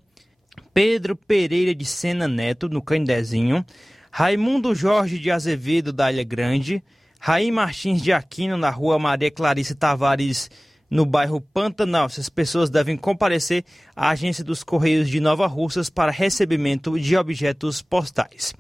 Pedro Pereira de Sena Neto, no Candezinho, Raimundo Jorge de Azevedo, da Ilha Grande, Raí Martins de Aquino, na rua Maria Clarice Tavares no bairro Pantanal. Essas pessoas devem comparecer à agência dos Correios de Nova Russas para recebimento de objetos postais.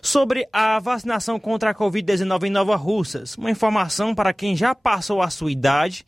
Sobre a vacinação contra a Covid-19 em Nova Russas, uma informação para quem já passou a sua idade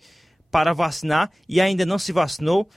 para vacinar e ainda não se vacinou.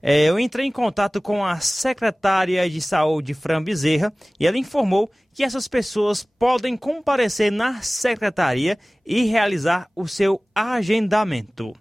É, eu entrei em contato com a secretária de saúde, Fran Bezerra, e ela informou que essas pessoas podem comparecer na secretaria e realizar o seu agendamento.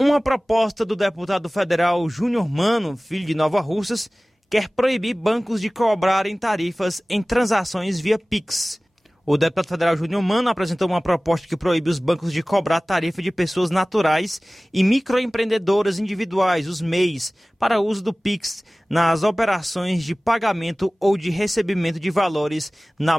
Uma proposta do deputado federal Júnior Mano, filho de Nova Russas, quer proibir bancos de cobrarem tarifas em transações via Pix. O deputado federal Júnior Mano apresentou uma proposta que proíbe os bancos de cobrar tarifa de pessoas naturais e microempreendedoras individuais, os MEIs, para uso do PIX nas operações de pagamento ou de recebimento de valores na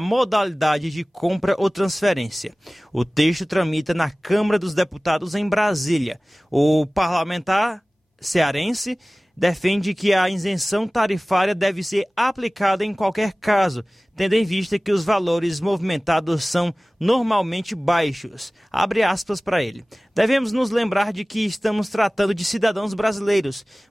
modalidade de compra ou transferência. O texto tramita na Câmara dos Deputados em Brasília. O parlamentar cearense defende que a isenção tarifária deve ser aplicada em qualquer caso, tendo em vista que os valores movimentados são normalmente baixos. Abre aspas para ele. Devemos nos lembrar de que estamos tratando de cidadãos brasileiros,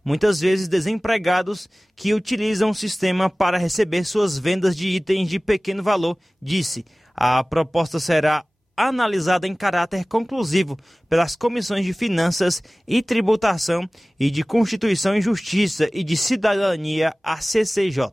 muitas vezes desempregados, que utilizam o sistema para receber suas vendas de itens de pequeno valor, disse. A proposta será analisada em caráter conclusivo pelas comissões de Finanças e Tributação e de Constituição e Justiça e de Cidadania, a CCJ.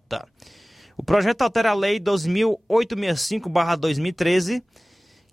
O projeto altera a Lei 2865-2013,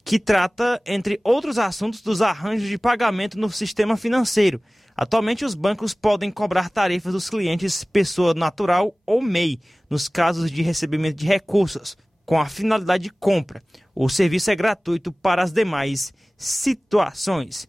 que trata, entre outros assuntos, dos arranjos de pagamento no sistema financeiro. Atualmente, os bancos podem cobrar tarifas dos clientes pessoa natural ou MEI, nos casos de recebimento de recursos, com a finalidade de compra. O serviço é gratuito para as demais situações.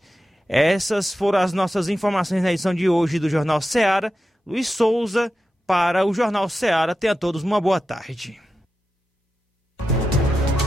Essas foram as nossas informações na edição de hoje do Jornal Ceará. Luiz Souza para o Jornal Ceará. Tenha todos uma boa tarde.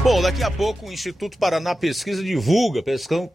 Bom, daqui a pouco o Instituto Paraná Pesquisa divulga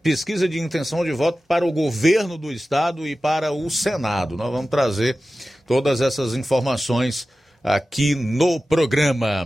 pesquisa de intenção de voto para o governo do estado e para o Senado. Nós vamos trazer todas essas informações aqui no programa.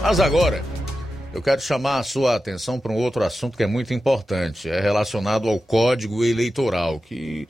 Mas agora, eu quero chamar a sua atenção para um outro assunto que é muito importante, é relacionado ao Código Eleitoral, que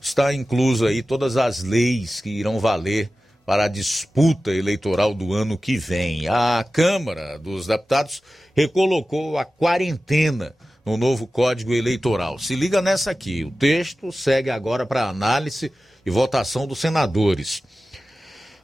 está incluso aí todas as leis que irão valer para a disputa eleitoral do ano que vem. A Câmara dos Deputados recolocou a quarentena no novo Código Eleitoral. Se liga nessa aqui. O texto segue agora para análise e votação dos senadores.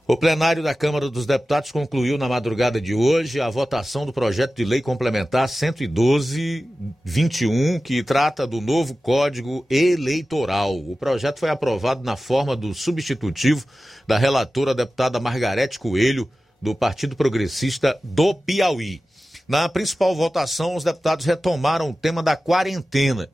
O plenário da Câmara dos Deputados concluiu na madrugada de hoje a votação do projeto de lei complementar 112-21, que trata do novo Código Eleitoral. O projeto foi aprovado na forma do substitutivo da relatora deputada Margarete Coelho, do Partido Progressista do Piauí. Na principal votação, os deputados retomaram o tema da quarentena.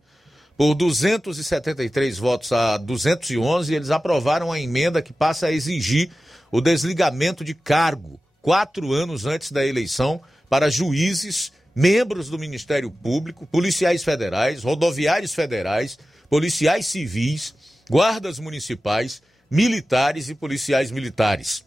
Por 273 votos a 211, eles aprovaram a emenda que passa a exigir o desligamento de cargo quatro anos antes da eleição para juízes, membros do Ministério Público, policiais federais, rodoviários federais, policiais civis, guardas municipais, militares e policiais militares.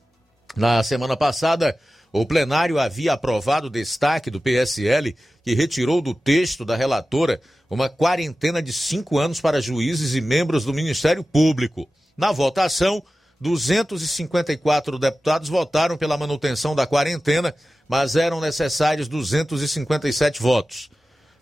Na semana passada, o plenário havia aprovado o destaque do PSL, que retirou do texto da relatora uma quarentena de cinco anos para juízes e membros do Ministério Público. Na votação, 254 deputados votaram pela manutenção da quarentena, mas eram necessários 257 votos.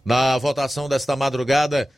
Na votação desta madrugada,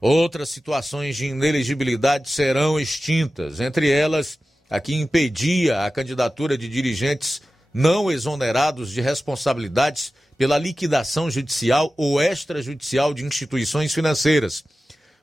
outras situações de inelegibilidade serão extintas, entre elas a que impedia a candidatura de dirigentes não exonerados de responsabilidades pela liquidação judicial ou extrajudicial de instituições financeiras.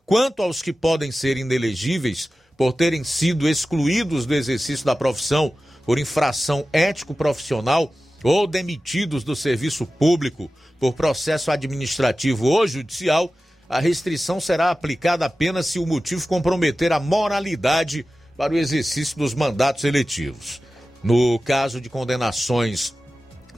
Quanto aos que podem ser inelegíveis, por terem sido excluídos do exercício da profissão por infração ético-profissional ou demitidos do serviço público por processo administrativo ou judicial, a restrição será aplicada apenas se o motivo comprometer a moralidade para o exercício dos mandatos eletivos. No caso de condenações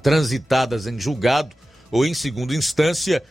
transitadas em julgado ou em segunda instância,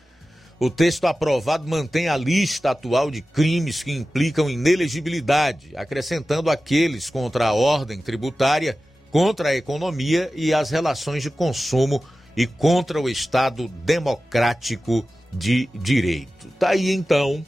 o texto aprovado mantém a lista atual de crimes que implicam inelegibilidade, acrescentando aqueles contra a ordem tributária, contra a economia e as relações de consumo e contra o Estado democrático de direito. Tá aí então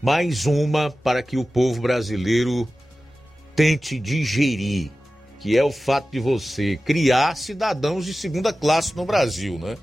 mais uma para que o povo brasileiro tente digerir, que é o fato de você criar cidadãos de segunda classe no Brasil, né?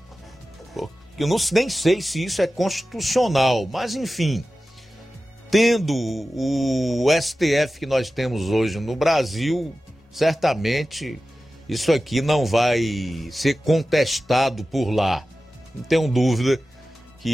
Eu não, nem sei se isso é constitucional, mas enfim, tendo o STF que nós temos hoje no Brasil, certamente isso aqui não vai ser contestado por lá. Não tenho dúvida que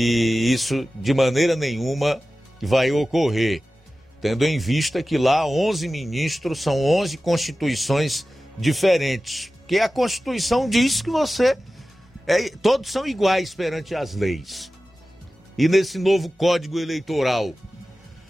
isso de maneira nenhuma vai ocorrer, tendo em vista que lá 11 ministros são 11 constituições diferentes, que a Constituição diz que você É, todos são iguais perante as leis. E nesse novo Código Eleitoral,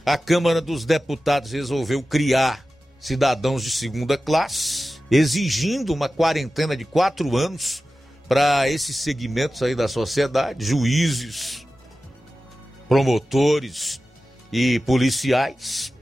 a Câmara dos Deputados resolveu criar cidadãos de segunda classe, exigindo uma quarentena de quatro anos para esses segmentos aí da sociedade, juízes, promotores e policiais.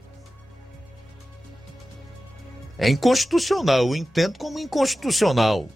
É inconstitucional, eu entendo como inconstitucional.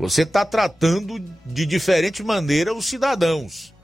Você está tratando de diferente maneira os cidadãos.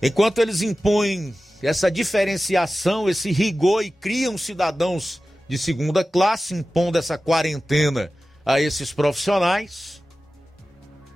Enquanto eles impõem essa diferenciação, esse rigor e criam cidadãos de segunda classe, impondo essa quarentena a esses profissionais,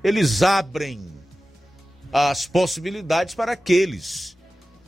eles abrem as possibilidades para aqueles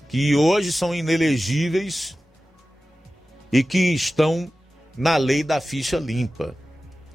que hoje são inelegíveis e que estão na lei da ficha limpa.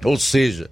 Ou seja,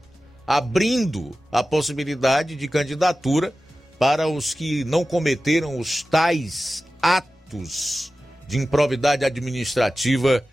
abrindo a possibilidade de candidatura para os que não cometeram os tais atos de improbidade administrativa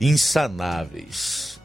insanáveis.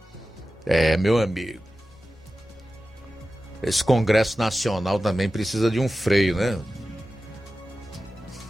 É, meu amigo. Esse Congresso Nacional também precisa de um freio, né?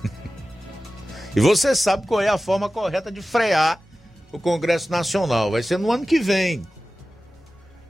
e você sabe qual é a forma correta de frear o Congresso Nacional. Vai ser no ano que vem.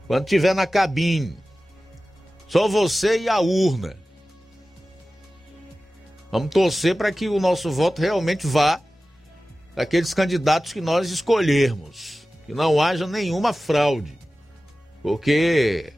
Quando tiver na cabine. Só você e a urna. Vamos torcer para que o nosso voto realmente vá daqueles candidatos que nós escolhermos. Que não haja nenhuma fraude. Porque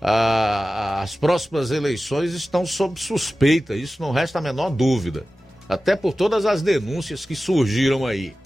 a, as próximas eleições estão sob suspeita, isso não resta a menor dúvida. Até por todas as denúncias que surgiram aí.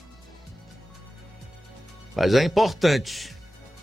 Mas é importante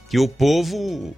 que o povo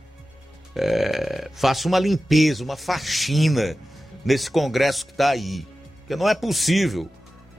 é, faça uma limpeza, uma faxina nesse Congresso que está aí. Porque não é possível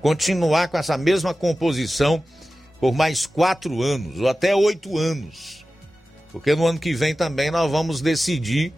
continuar com essa mesma composição por mais quatro anos ou até oito anos. Porque no ano que vem também nós vamos decidir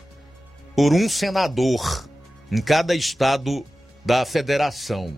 por um senador em cada estado da federação.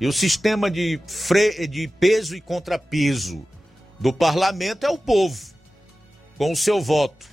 E o sistema de, fre... de peso e contrapeso do parlamento é o povo, com o seu voto.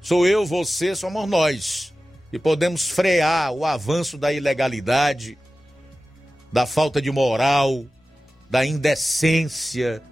Sou eu, você, somos nós. E podemos frear o avanço da ilegalidade, da falta de moral, da indecência,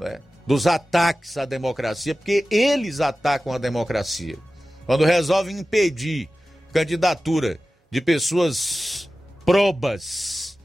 né? dos ataques à democracia, porque eles atacam a democracia. Quando resolvem impedir candidatura de pessoas probas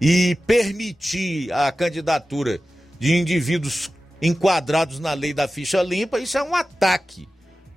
e permitir a candidatura de indivíduos enquadrados na lei da ficha limpa, isso é um ataque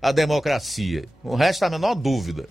à democracia. Não resta a menor dúvida.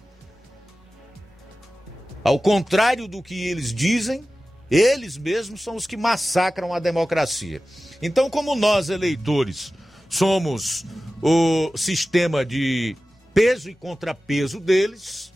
Ao contrário do que eles dizem, eles mesmos são os que massacram a democracia. Então, como nós, eleitores, somos o sistema de peso e contrapeso deles,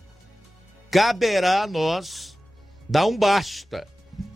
caberá a nós dar um basta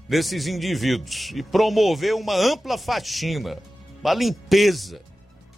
nesses indivíduos e promover uma ampla faxina, uma limpeza,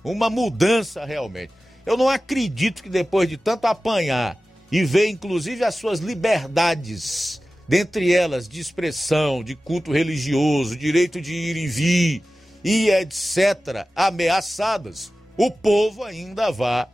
uma mudança realmente. Eu não acredito que depois de tanto apanhar e ver inclusive as suas liberdades, dentre elas de expressão, de culto religioso, direito de ir e vir e etc., ameaçadas, o povo ainda vá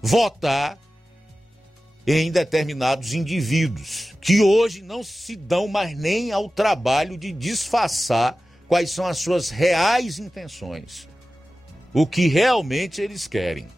votar em determinados indivíduos que hoje não se dão mais nem ao trabalho de disfarçar quais são as suas reais intenções, o que realmente eles querem.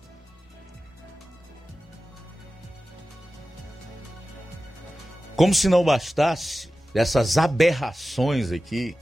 Como se não bastasse essas aberrações aqui,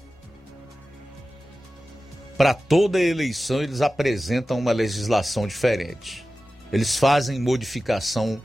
para toda eleição eles apresentam uma legislação diferente. Eles fazem modificação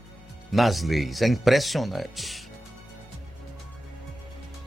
nas leis. É impressionante.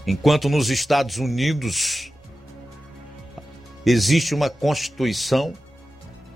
Enquanto nos Estados Unidos existe uma Constituição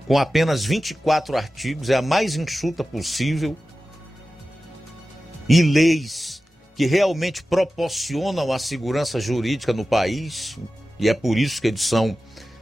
com apenas 24 artigos, é a mais enxuta possível, e leis que realmente proporcionam a segurança jurídica no país, e é por isso que eles são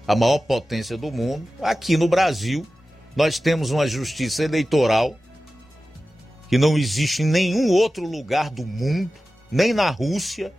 a maior potência do mundo. Aqui no Brasil, nós temos uma justiça eleitoral que não existe em nenhum outro lugar do mundo, nem na Rússia,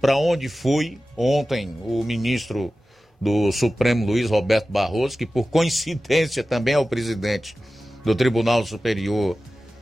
para onde foi ontem o ministro do Supremo Luiz Roberto Barroso, que por coincidência também é o presidente do Tribunal Superior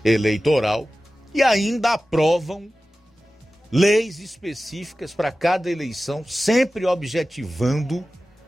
eleitoral e ainda aprovam leis específicas para cada eleição, sempre objetivando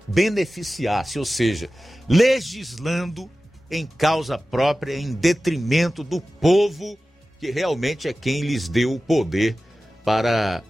beneficiar-se, ou seja, legislando em causa própria, em detrimento do povo, que realmente é quem lhes deu o poder para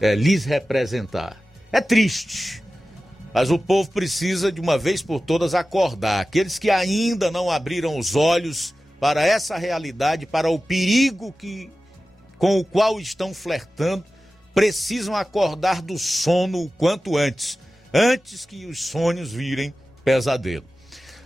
é, lhes representar. É triste, mas o povo precisa de uma vez por todas acordar. Aqueles que ainda não abriram os olhos para essa realidade, para o perigo que com o qual estão flertando, precisam acordar do sono o quanto antes, antes que os sonhos virem pesadelo.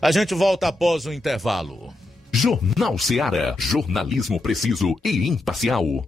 A gente volta após o intervalo. Jornal Seara. Jornalismo preciso e imparcial.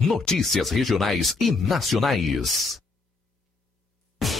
Notícias regionais e nacionais.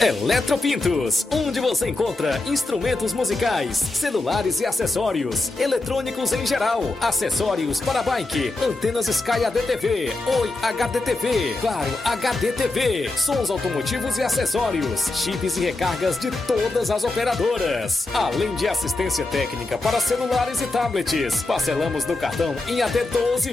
Eletropintos, onde você encontra instrumentos musicais, celulares e acessórios, eletrônicos em geral, acessórios para bike, antenas Sky ADTV, Oi HDTV, Claro HDTV, sons automotivos e acessórios, chips e recargas de todas as operadoras, além de assistência técnica para celulares e tablets. Parcelamos no cartão em até 12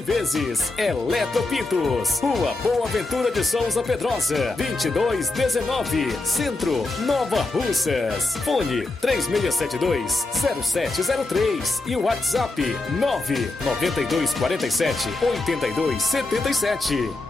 vezes. Eletropintos, Rua Boa Ventura de Souza Pedrosa, 2219. Centro, Nova Russas. Fone 3672-0703 e WhatsApp 99247-8277.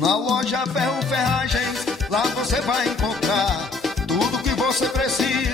Na loja Ferro Ferragens, lá você vai encontrar tudo que você precisa,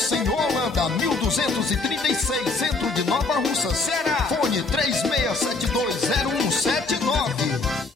Monsenhor Holanda, 1236, centro de Nova Russa, Ceará. Fone 36720179.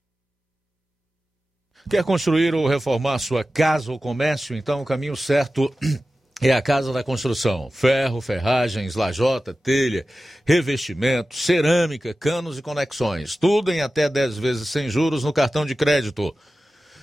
Quer construir ou reformar sua casa ou comércio? Então o caminho certo é a Casa da Construção. Ferro, ferragens, lajota, telha, revestimento, cerâmica, canos e conexões. Tudo em até 10 vezes sem juros no cartão de crédito.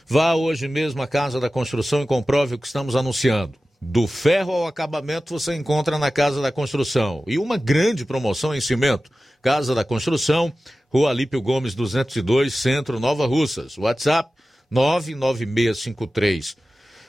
Vá hoje mesmo à Casa da Construção e comprove o que estamos anunciando. Do ferro ao acabamento você encontra na Casa da Construção. E uma grande promoção em cimento. Casa da Construção, Rua Alípio Gomes 202, Centro, Nova Russas. WhatsApp 99653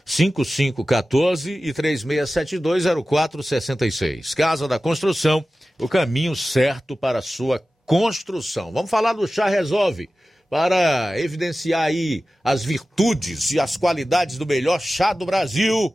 5514 e 36720466. Casa da Construção, o caminho certo para a sua construção. Vamos falar do Chá Resolve para evidenciar aí as virtudes e as qualidades do melhor chá do Brasil.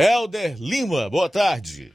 Helder Lima, boa tarde.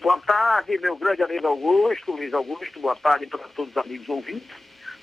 Boa tarde, meu grande amigo Augusto, Luiz Augusto, boa tarde para todos os amigos ouvintes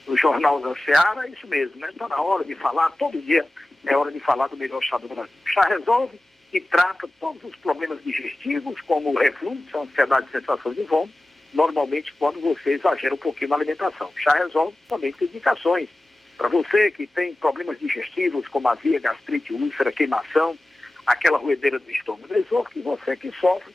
do Jornal da Seara, é isso mesmo, né? Está na hora de falar, todo dia é hora de falar do melhor chá do Brasil. O chá resolve e trata todos os problemas digestivos, como refluxo, ansiedade sensação de vômito, normalmente quando você exagera um pouquinho na alimentação. O chá resolve também tem indicações para você que tem problemas digestivos, como azia, gastrite, úlcera, queimação, aquela ruedeira do estômago, esôfago, que você que sofre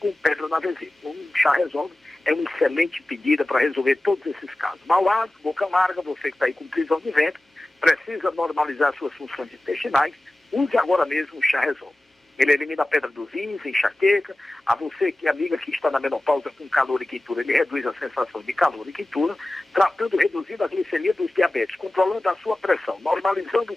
com pedra na vesícula. Um chá resolve é uma excelente pedida para resolver todos esses casos. Hálito, boca amarga, você que está aí com prisão de ventre, precisa normalizar suas funções intestinais, use agora mesmo o chá resolve. Ele elimina a pedra dos rins, enxaqueca. A você, que amiga que está na menopausa com calor e quentura, ele reduz a sensação de calor e quentura, tratando, reduzindo a glicemia dos diabetes, controlando a sua pressão, normalizando o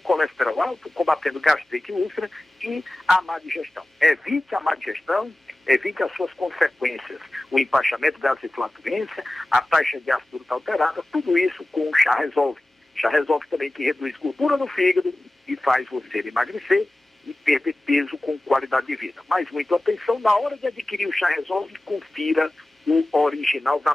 colesterol alto, combatendo gastrite e úlcera e a má digestão. Evite a má digestão, evite as suas consequências, o empachamento, e flatulência, a taxa de ácido alterada, tudo isso com o chá resolve. Chá resolve também que reduz gordura no fígado e faz você emagrecer e perder peso com qualidade de vida. Mas muito atenção, na hora de adquirir o chá resolve, confira o original da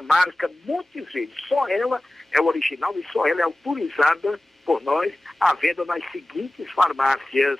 marca Montes Verdes. Só ela é o original e só ela é autorizada por nós à venda nas seguintes farmácias.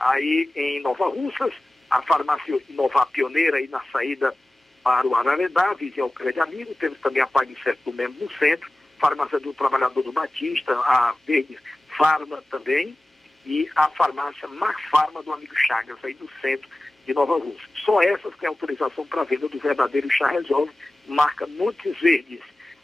Aí em Nova Russas, a farmácia Nova Pioneira aí na saída para o Ararendá, vizinho ao Crédito Amigo, temos também a Pague Certo mesmo no centro, farmácia do Trabalhador do Batista, a Verde Farma também, e a farmácia Max Farma do amigo Chagas, aí do centro de Nova Rússia. Só essas têm autorização para venda do verdadeiro chá resolve, marca Montes Verdes.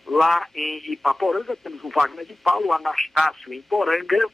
Lá em Ipaporanga temos o Wagner de Paulo, o Anastácio em Poranga,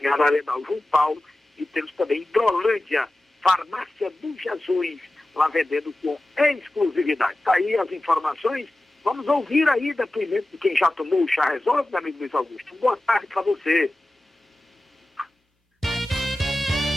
em Ararenal João Paulo, e temos também Hidrolândia, Farmácia do Jesus, lá vendendo com exclusividade. Está aí as informações. Vamos ouvir aí depoimento de quem já tomou o chá resolve, meu amigo Luiz Augusto. Boa tarde para você.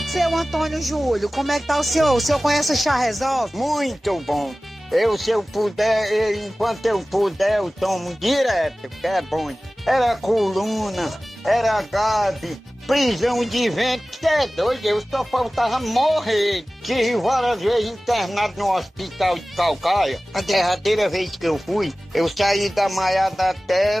Seu Antônio Júlio, como é que tá o senhor? O senhor conhece o Chá Resolve? Muito bom. Eu, se eu puder, eu, enquanto eu puder, eu tomo direto, que é bom. Era coluna, era gabe, prisão de vento, que é doido, eu só faltava morrer. Tive várias vezes internado no hospital de Calcaia. A derradeira vez que eu fui, eu saí da Maiada até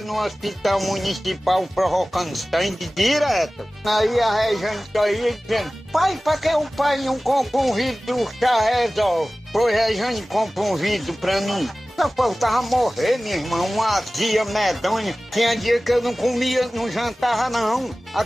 no hospital municipal provocando sangue direto. Aí a Rejane saía dizendo, pai, pra que o pai não compra um vidro do chá resolve? Pois Rejane compra um vidro pra mim. Só faltava morrer, meu irmão, uma azia medonha. Tinha dia que eu não comia, não jantava, não. A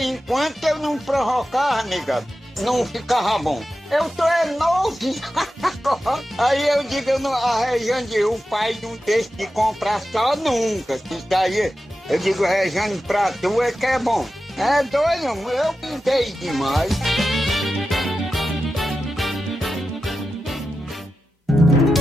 enquanto eu não provocava, nega, não ficava bom. Eu tô é novo. aí eu digo, não, a Rejane, o pai não deixa de comprar só nunca. Isso aí, eu digo, Rejane, pra tu é que é bom. É doido, eu pintei demais.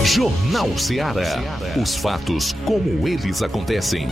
Jornal Ceará. Os fatos como eles acontecem.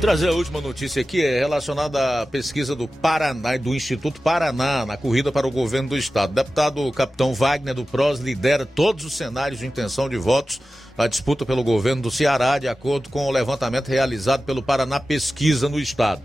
Trazer a última notícia aqui é relacionada à pesquisa do Paraná e do Instituto Paraná na corrida para o governo do estado. Deputado Capitão Wagner do PROS lidera todos os cenários de intenção de votos na disputa pelo governo do Ceará, de acordo com o levantamento realizado pelo Paraná Pesquisa no estado.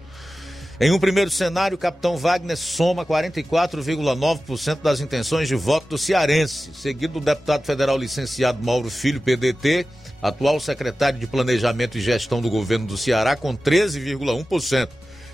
Em um primeiro cenário, o capitão Wagner soma 44,9% das intenções de voto do cearense, seguido do deputado federal licenciado Mauro Filho, PDT, atual secretário de Planejamento e Gestão do governo do Ceará, com 13,1%.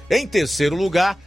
Em terceiro lugar,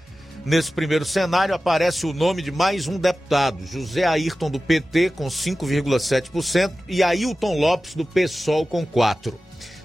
nesse primeiro cenário, aparece o nome de mais um deputado, José Ayrton, do PT, com 5,7%, e Ailton Lopes, do PSOL, com 4%.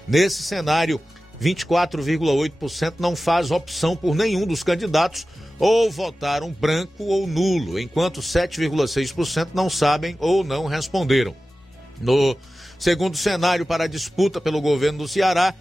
Nesse cenário, 24,8% não faz opção por nenhum dos candidatos ou votaram branco ou nulo, enquanto 7,6% não sabem ou não responderam. No segundo cenário para a disputa pelo governo do Ceará,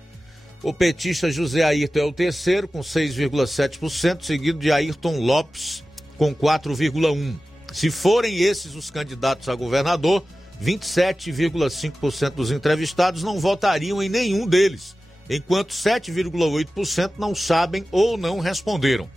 o petista José Ayrton é o terceiro, com 6,7%, seguido de Ayrton Lopes, com 4,1%. Se forem esses os candidatos a governador, 27,5% dos entrevistados não votariam em nenhum deles enquanto 7,8% não sabem ou não responderam.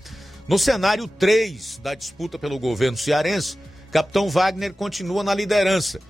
No cenário 3 da disputa pelo governo cearense, Capitão Wagner continua na liderança,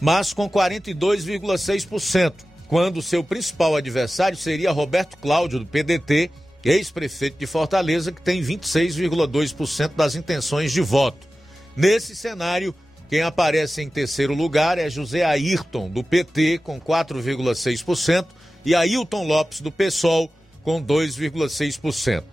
mas com 42,6%, quando seu principal adversário seria Roberto Cláudio, do PDT, ex-prefeito de Fortaleza, que tem 26,2% das intenções de voto. Nesse cenário, quem aparece em terceiro lugar é José Ayrton, do PT, com 4,6%, e Ailton Lopes, do PSOL, com 2,6%.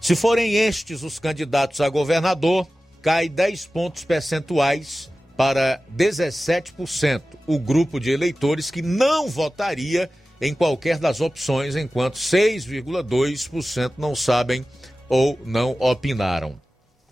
Se forem estes os candidatos a governador, cai 10 pontos percentuais para 17% o grupo de eleitores que não votaria em qualquer das opções, enquanto 6,2% não sabem ou não opinaram.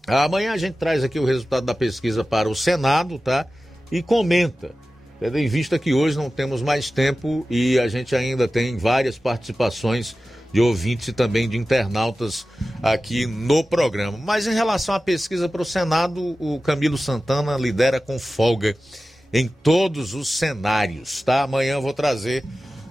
Amanhã a gente traz aqui o resultado da pesquisa para o Senado, tá? E comenta. Tendo em vista que hoje não temos mais tempo e a gente ainda tem várias participações de ouvintes e também de internautas aqui no programa. Mas em relação à pesquisa para o Senado, o Camilo Santana lidera com folga em todos os cenários, tá? Amanhã eu vou trazer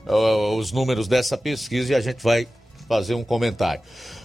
uh, os números dessa pesquisa e a gente vai fazer um comentário.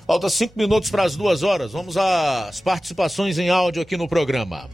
Falta cinco minutos para as duas horas. Vamos às participações em áudio aqui no programa.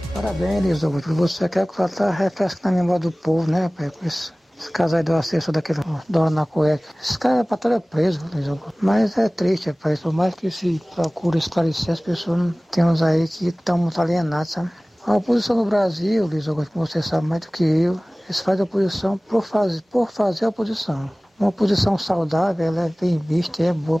Parabéns, Augusto. Você quer que faltar refresco na memória do povo, né, isso. Esse caso aí do acesso daquele dono na cueca. Esse cara é pra estar preso, Luiz Augusto. Mas é triste, rapaz. Por mais que se procure esclarecer, as pessoas não tem uns aí que estão muito alienados, sabe? A oposição no Brasil, Luiz Augusto, como você sabe mais do que eu, eles fazem oposição por fazer, por fazer oposição. Uma oposição saudável, ela é bem vista e é boa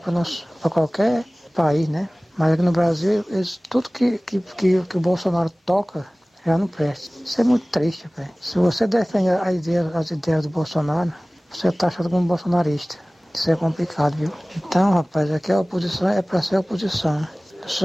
para qualquer país, né? Mas aqui no Brasil, eles, tudo que, que, que, que, o Bolsonaro toca já não presta. Isso é muito triste, velho. Se você defende a ideia, as ideias do Bolsonaro, você está achando como bolsonarista. Isso é complicado, viu? Então, rapaz, aqui a oposição é para ser oposição.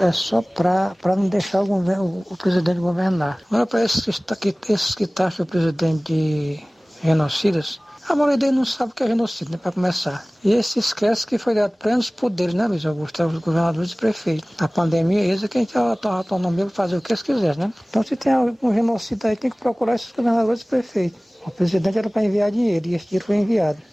É só para não deixar o, governo, o, presidente governar. Agora, para esses que, esses que taxam o presidente de genocidas, a maioria deles não sabe o que é genocídio, né, para começar. E esse esquece que foi dado plenos poderes, né, Luiz Augusto, governadores e prefeitos. A pandemia, eles é quem tem a autonomia para fazer o que eles quiserem, né? Então, se tem algum genocídio aí, tem que procurar esses governadores e prefeitos. O presidente era para enviar dinheiro e esse dinheiro foi enviado.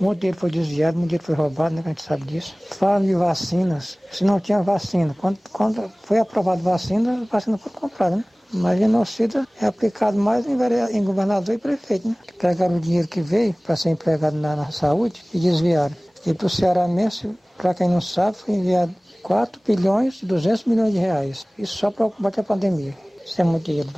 Muito dinheiro foi desviado, muito dinheiro foi roubado, né? A gente sabe disso. Falam de vacinas. Se não tinha vacina, quando, quando foi aprovada vacina, a vacina foi comprada, né? Mas genocida é aplicado mais em, em governador e prefeito, né? Que pegaram o dinheiro que veio para ser empregado na, na, saúde e desviaram. E para o Ceará mesmo, para quem não sabe, foi enviado 4 bilhões e 200 milhões de reais. Isso só para combater a pandemia. Isso é muito dinheiro,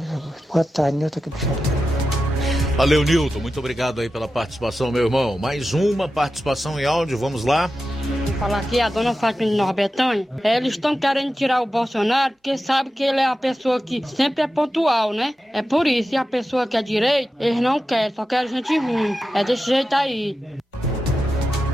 Boa tarde, Nilton aqui do Valeu, Nilton. Muito obrigado aí pela participação, meu irmão. Mais uma participação em áudio, vamos lá. Vou falar aqui, a dona Fátima de Norbetânia. Eles estão querendo tirar o Bolsonaro porque sabe que ele é uma pessoa que sempre é pontual, né? É por isso. E a pessoa que é direita, eles não querem, só querem gente ruim. É desse jeito aí.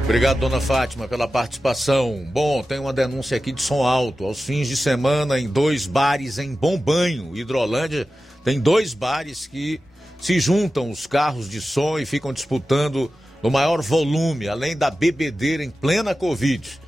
Obrigado, dona Fátima, pela participação. Bom, tem uma denúncia aqui de som alto. Aos fins de semana, em dois bares em Bom Banho, Hidrolândia, tem dois bares que se juntam os carros de som e ficam disputando no maior volume, além da bebedeira em plena Covid,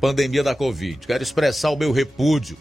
pandemia da Covid. Quero expressar o meu repúdio.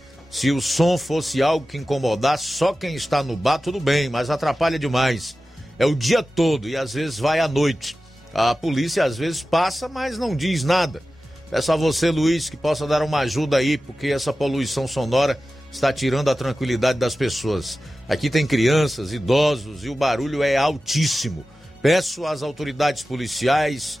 Se o som fosse algo que incomodasse só quem está no bar, tudo bem, mas atrapalha demais. É o dia todo e às vezes vai à noite. A polícia às vezes passa, mas não diz nada. Peço a você, Luiz, que possa dar uma ajuda aí, porque essa poluição sonora está tirando a tranquilidade das pessoas. Aqui tem crianças, idosos e o barulho é altíssimo. Peço às autoridades policiais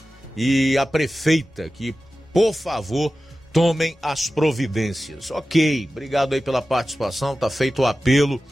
e à prefeita que, por favor, tomem as providências. Ok, obrigado aí pela participação, tá feito o apelo.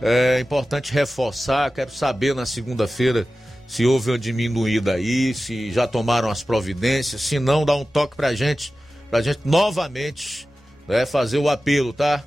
É importante reforçar, quero saber na segunda-feira se houve uma diminuída aí, se já tomaram as providências, se não, dá um toque pra gente, pra gente novamente né, fazer o apelo, tá?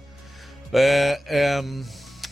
É, é,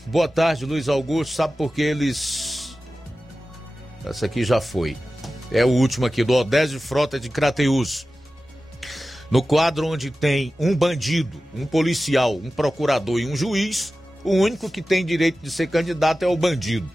Boa tarde, Luiz Augusto. Sabe por que eles. Essa aqui já foi. É o último aqui, do Odésio Frota de Crateus. No quadro onde tem um bandido, um policial, um procurador e um juiz, o único que tem direito de ser candidato é o bandido.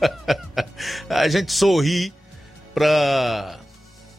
A gente sorri pra,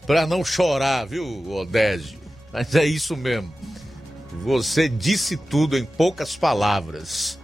pra não chorar, viu, Odésio? Mas é isso mesmo. Você disse tudo em poucas palavras.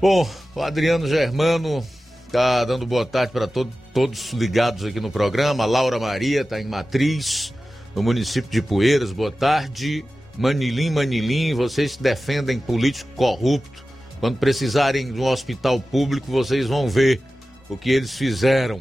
Bom, o Adriano Germano tá dando boa tarde para todo, todos ligados aqui no programa. Laura Maria tá em Matriz, no município de Poeiras. Boa tarde. Manilim, Manilim, vocês defendem político corrupto. Quando precisarem de um hospital público, vocês vão ver o que eles fizeram.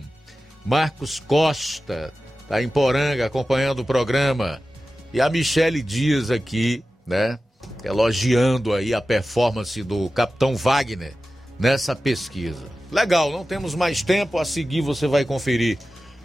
Marcos Costa tá em Poranga acompanhando o programa. E a Michele Dias aqui, né? Elogiando aí a performance do Capitão Wagner nessa pesquisa. Legal, não temos mais tempo. A seguir você vai conferir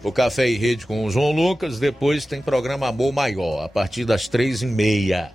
o Café e Rede com o João Lucas. Depois tem programa Amor Maior, a partir das três e meia.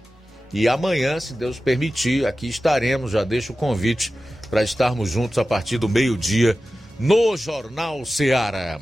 E amanhã, se Deus permitir, aqui estaremos. Já deixo o convite para estarmos juntos a partir do meio-dia no Jornal Ceará.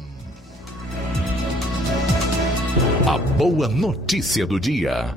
A boa notícia do dia.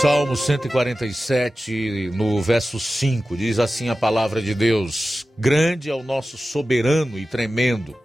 Salmo 147, no verso 5, diz assim a palavra de Deus: Grande é o nosso soberano e tremendo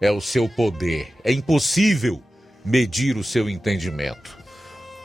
é o seu poder. É impossível medir o seu entendimento.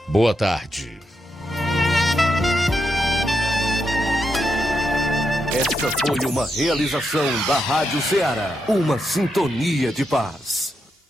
Boa tarde. Esta foi uma realização da Rádio Ceará, uma sintonia de paz.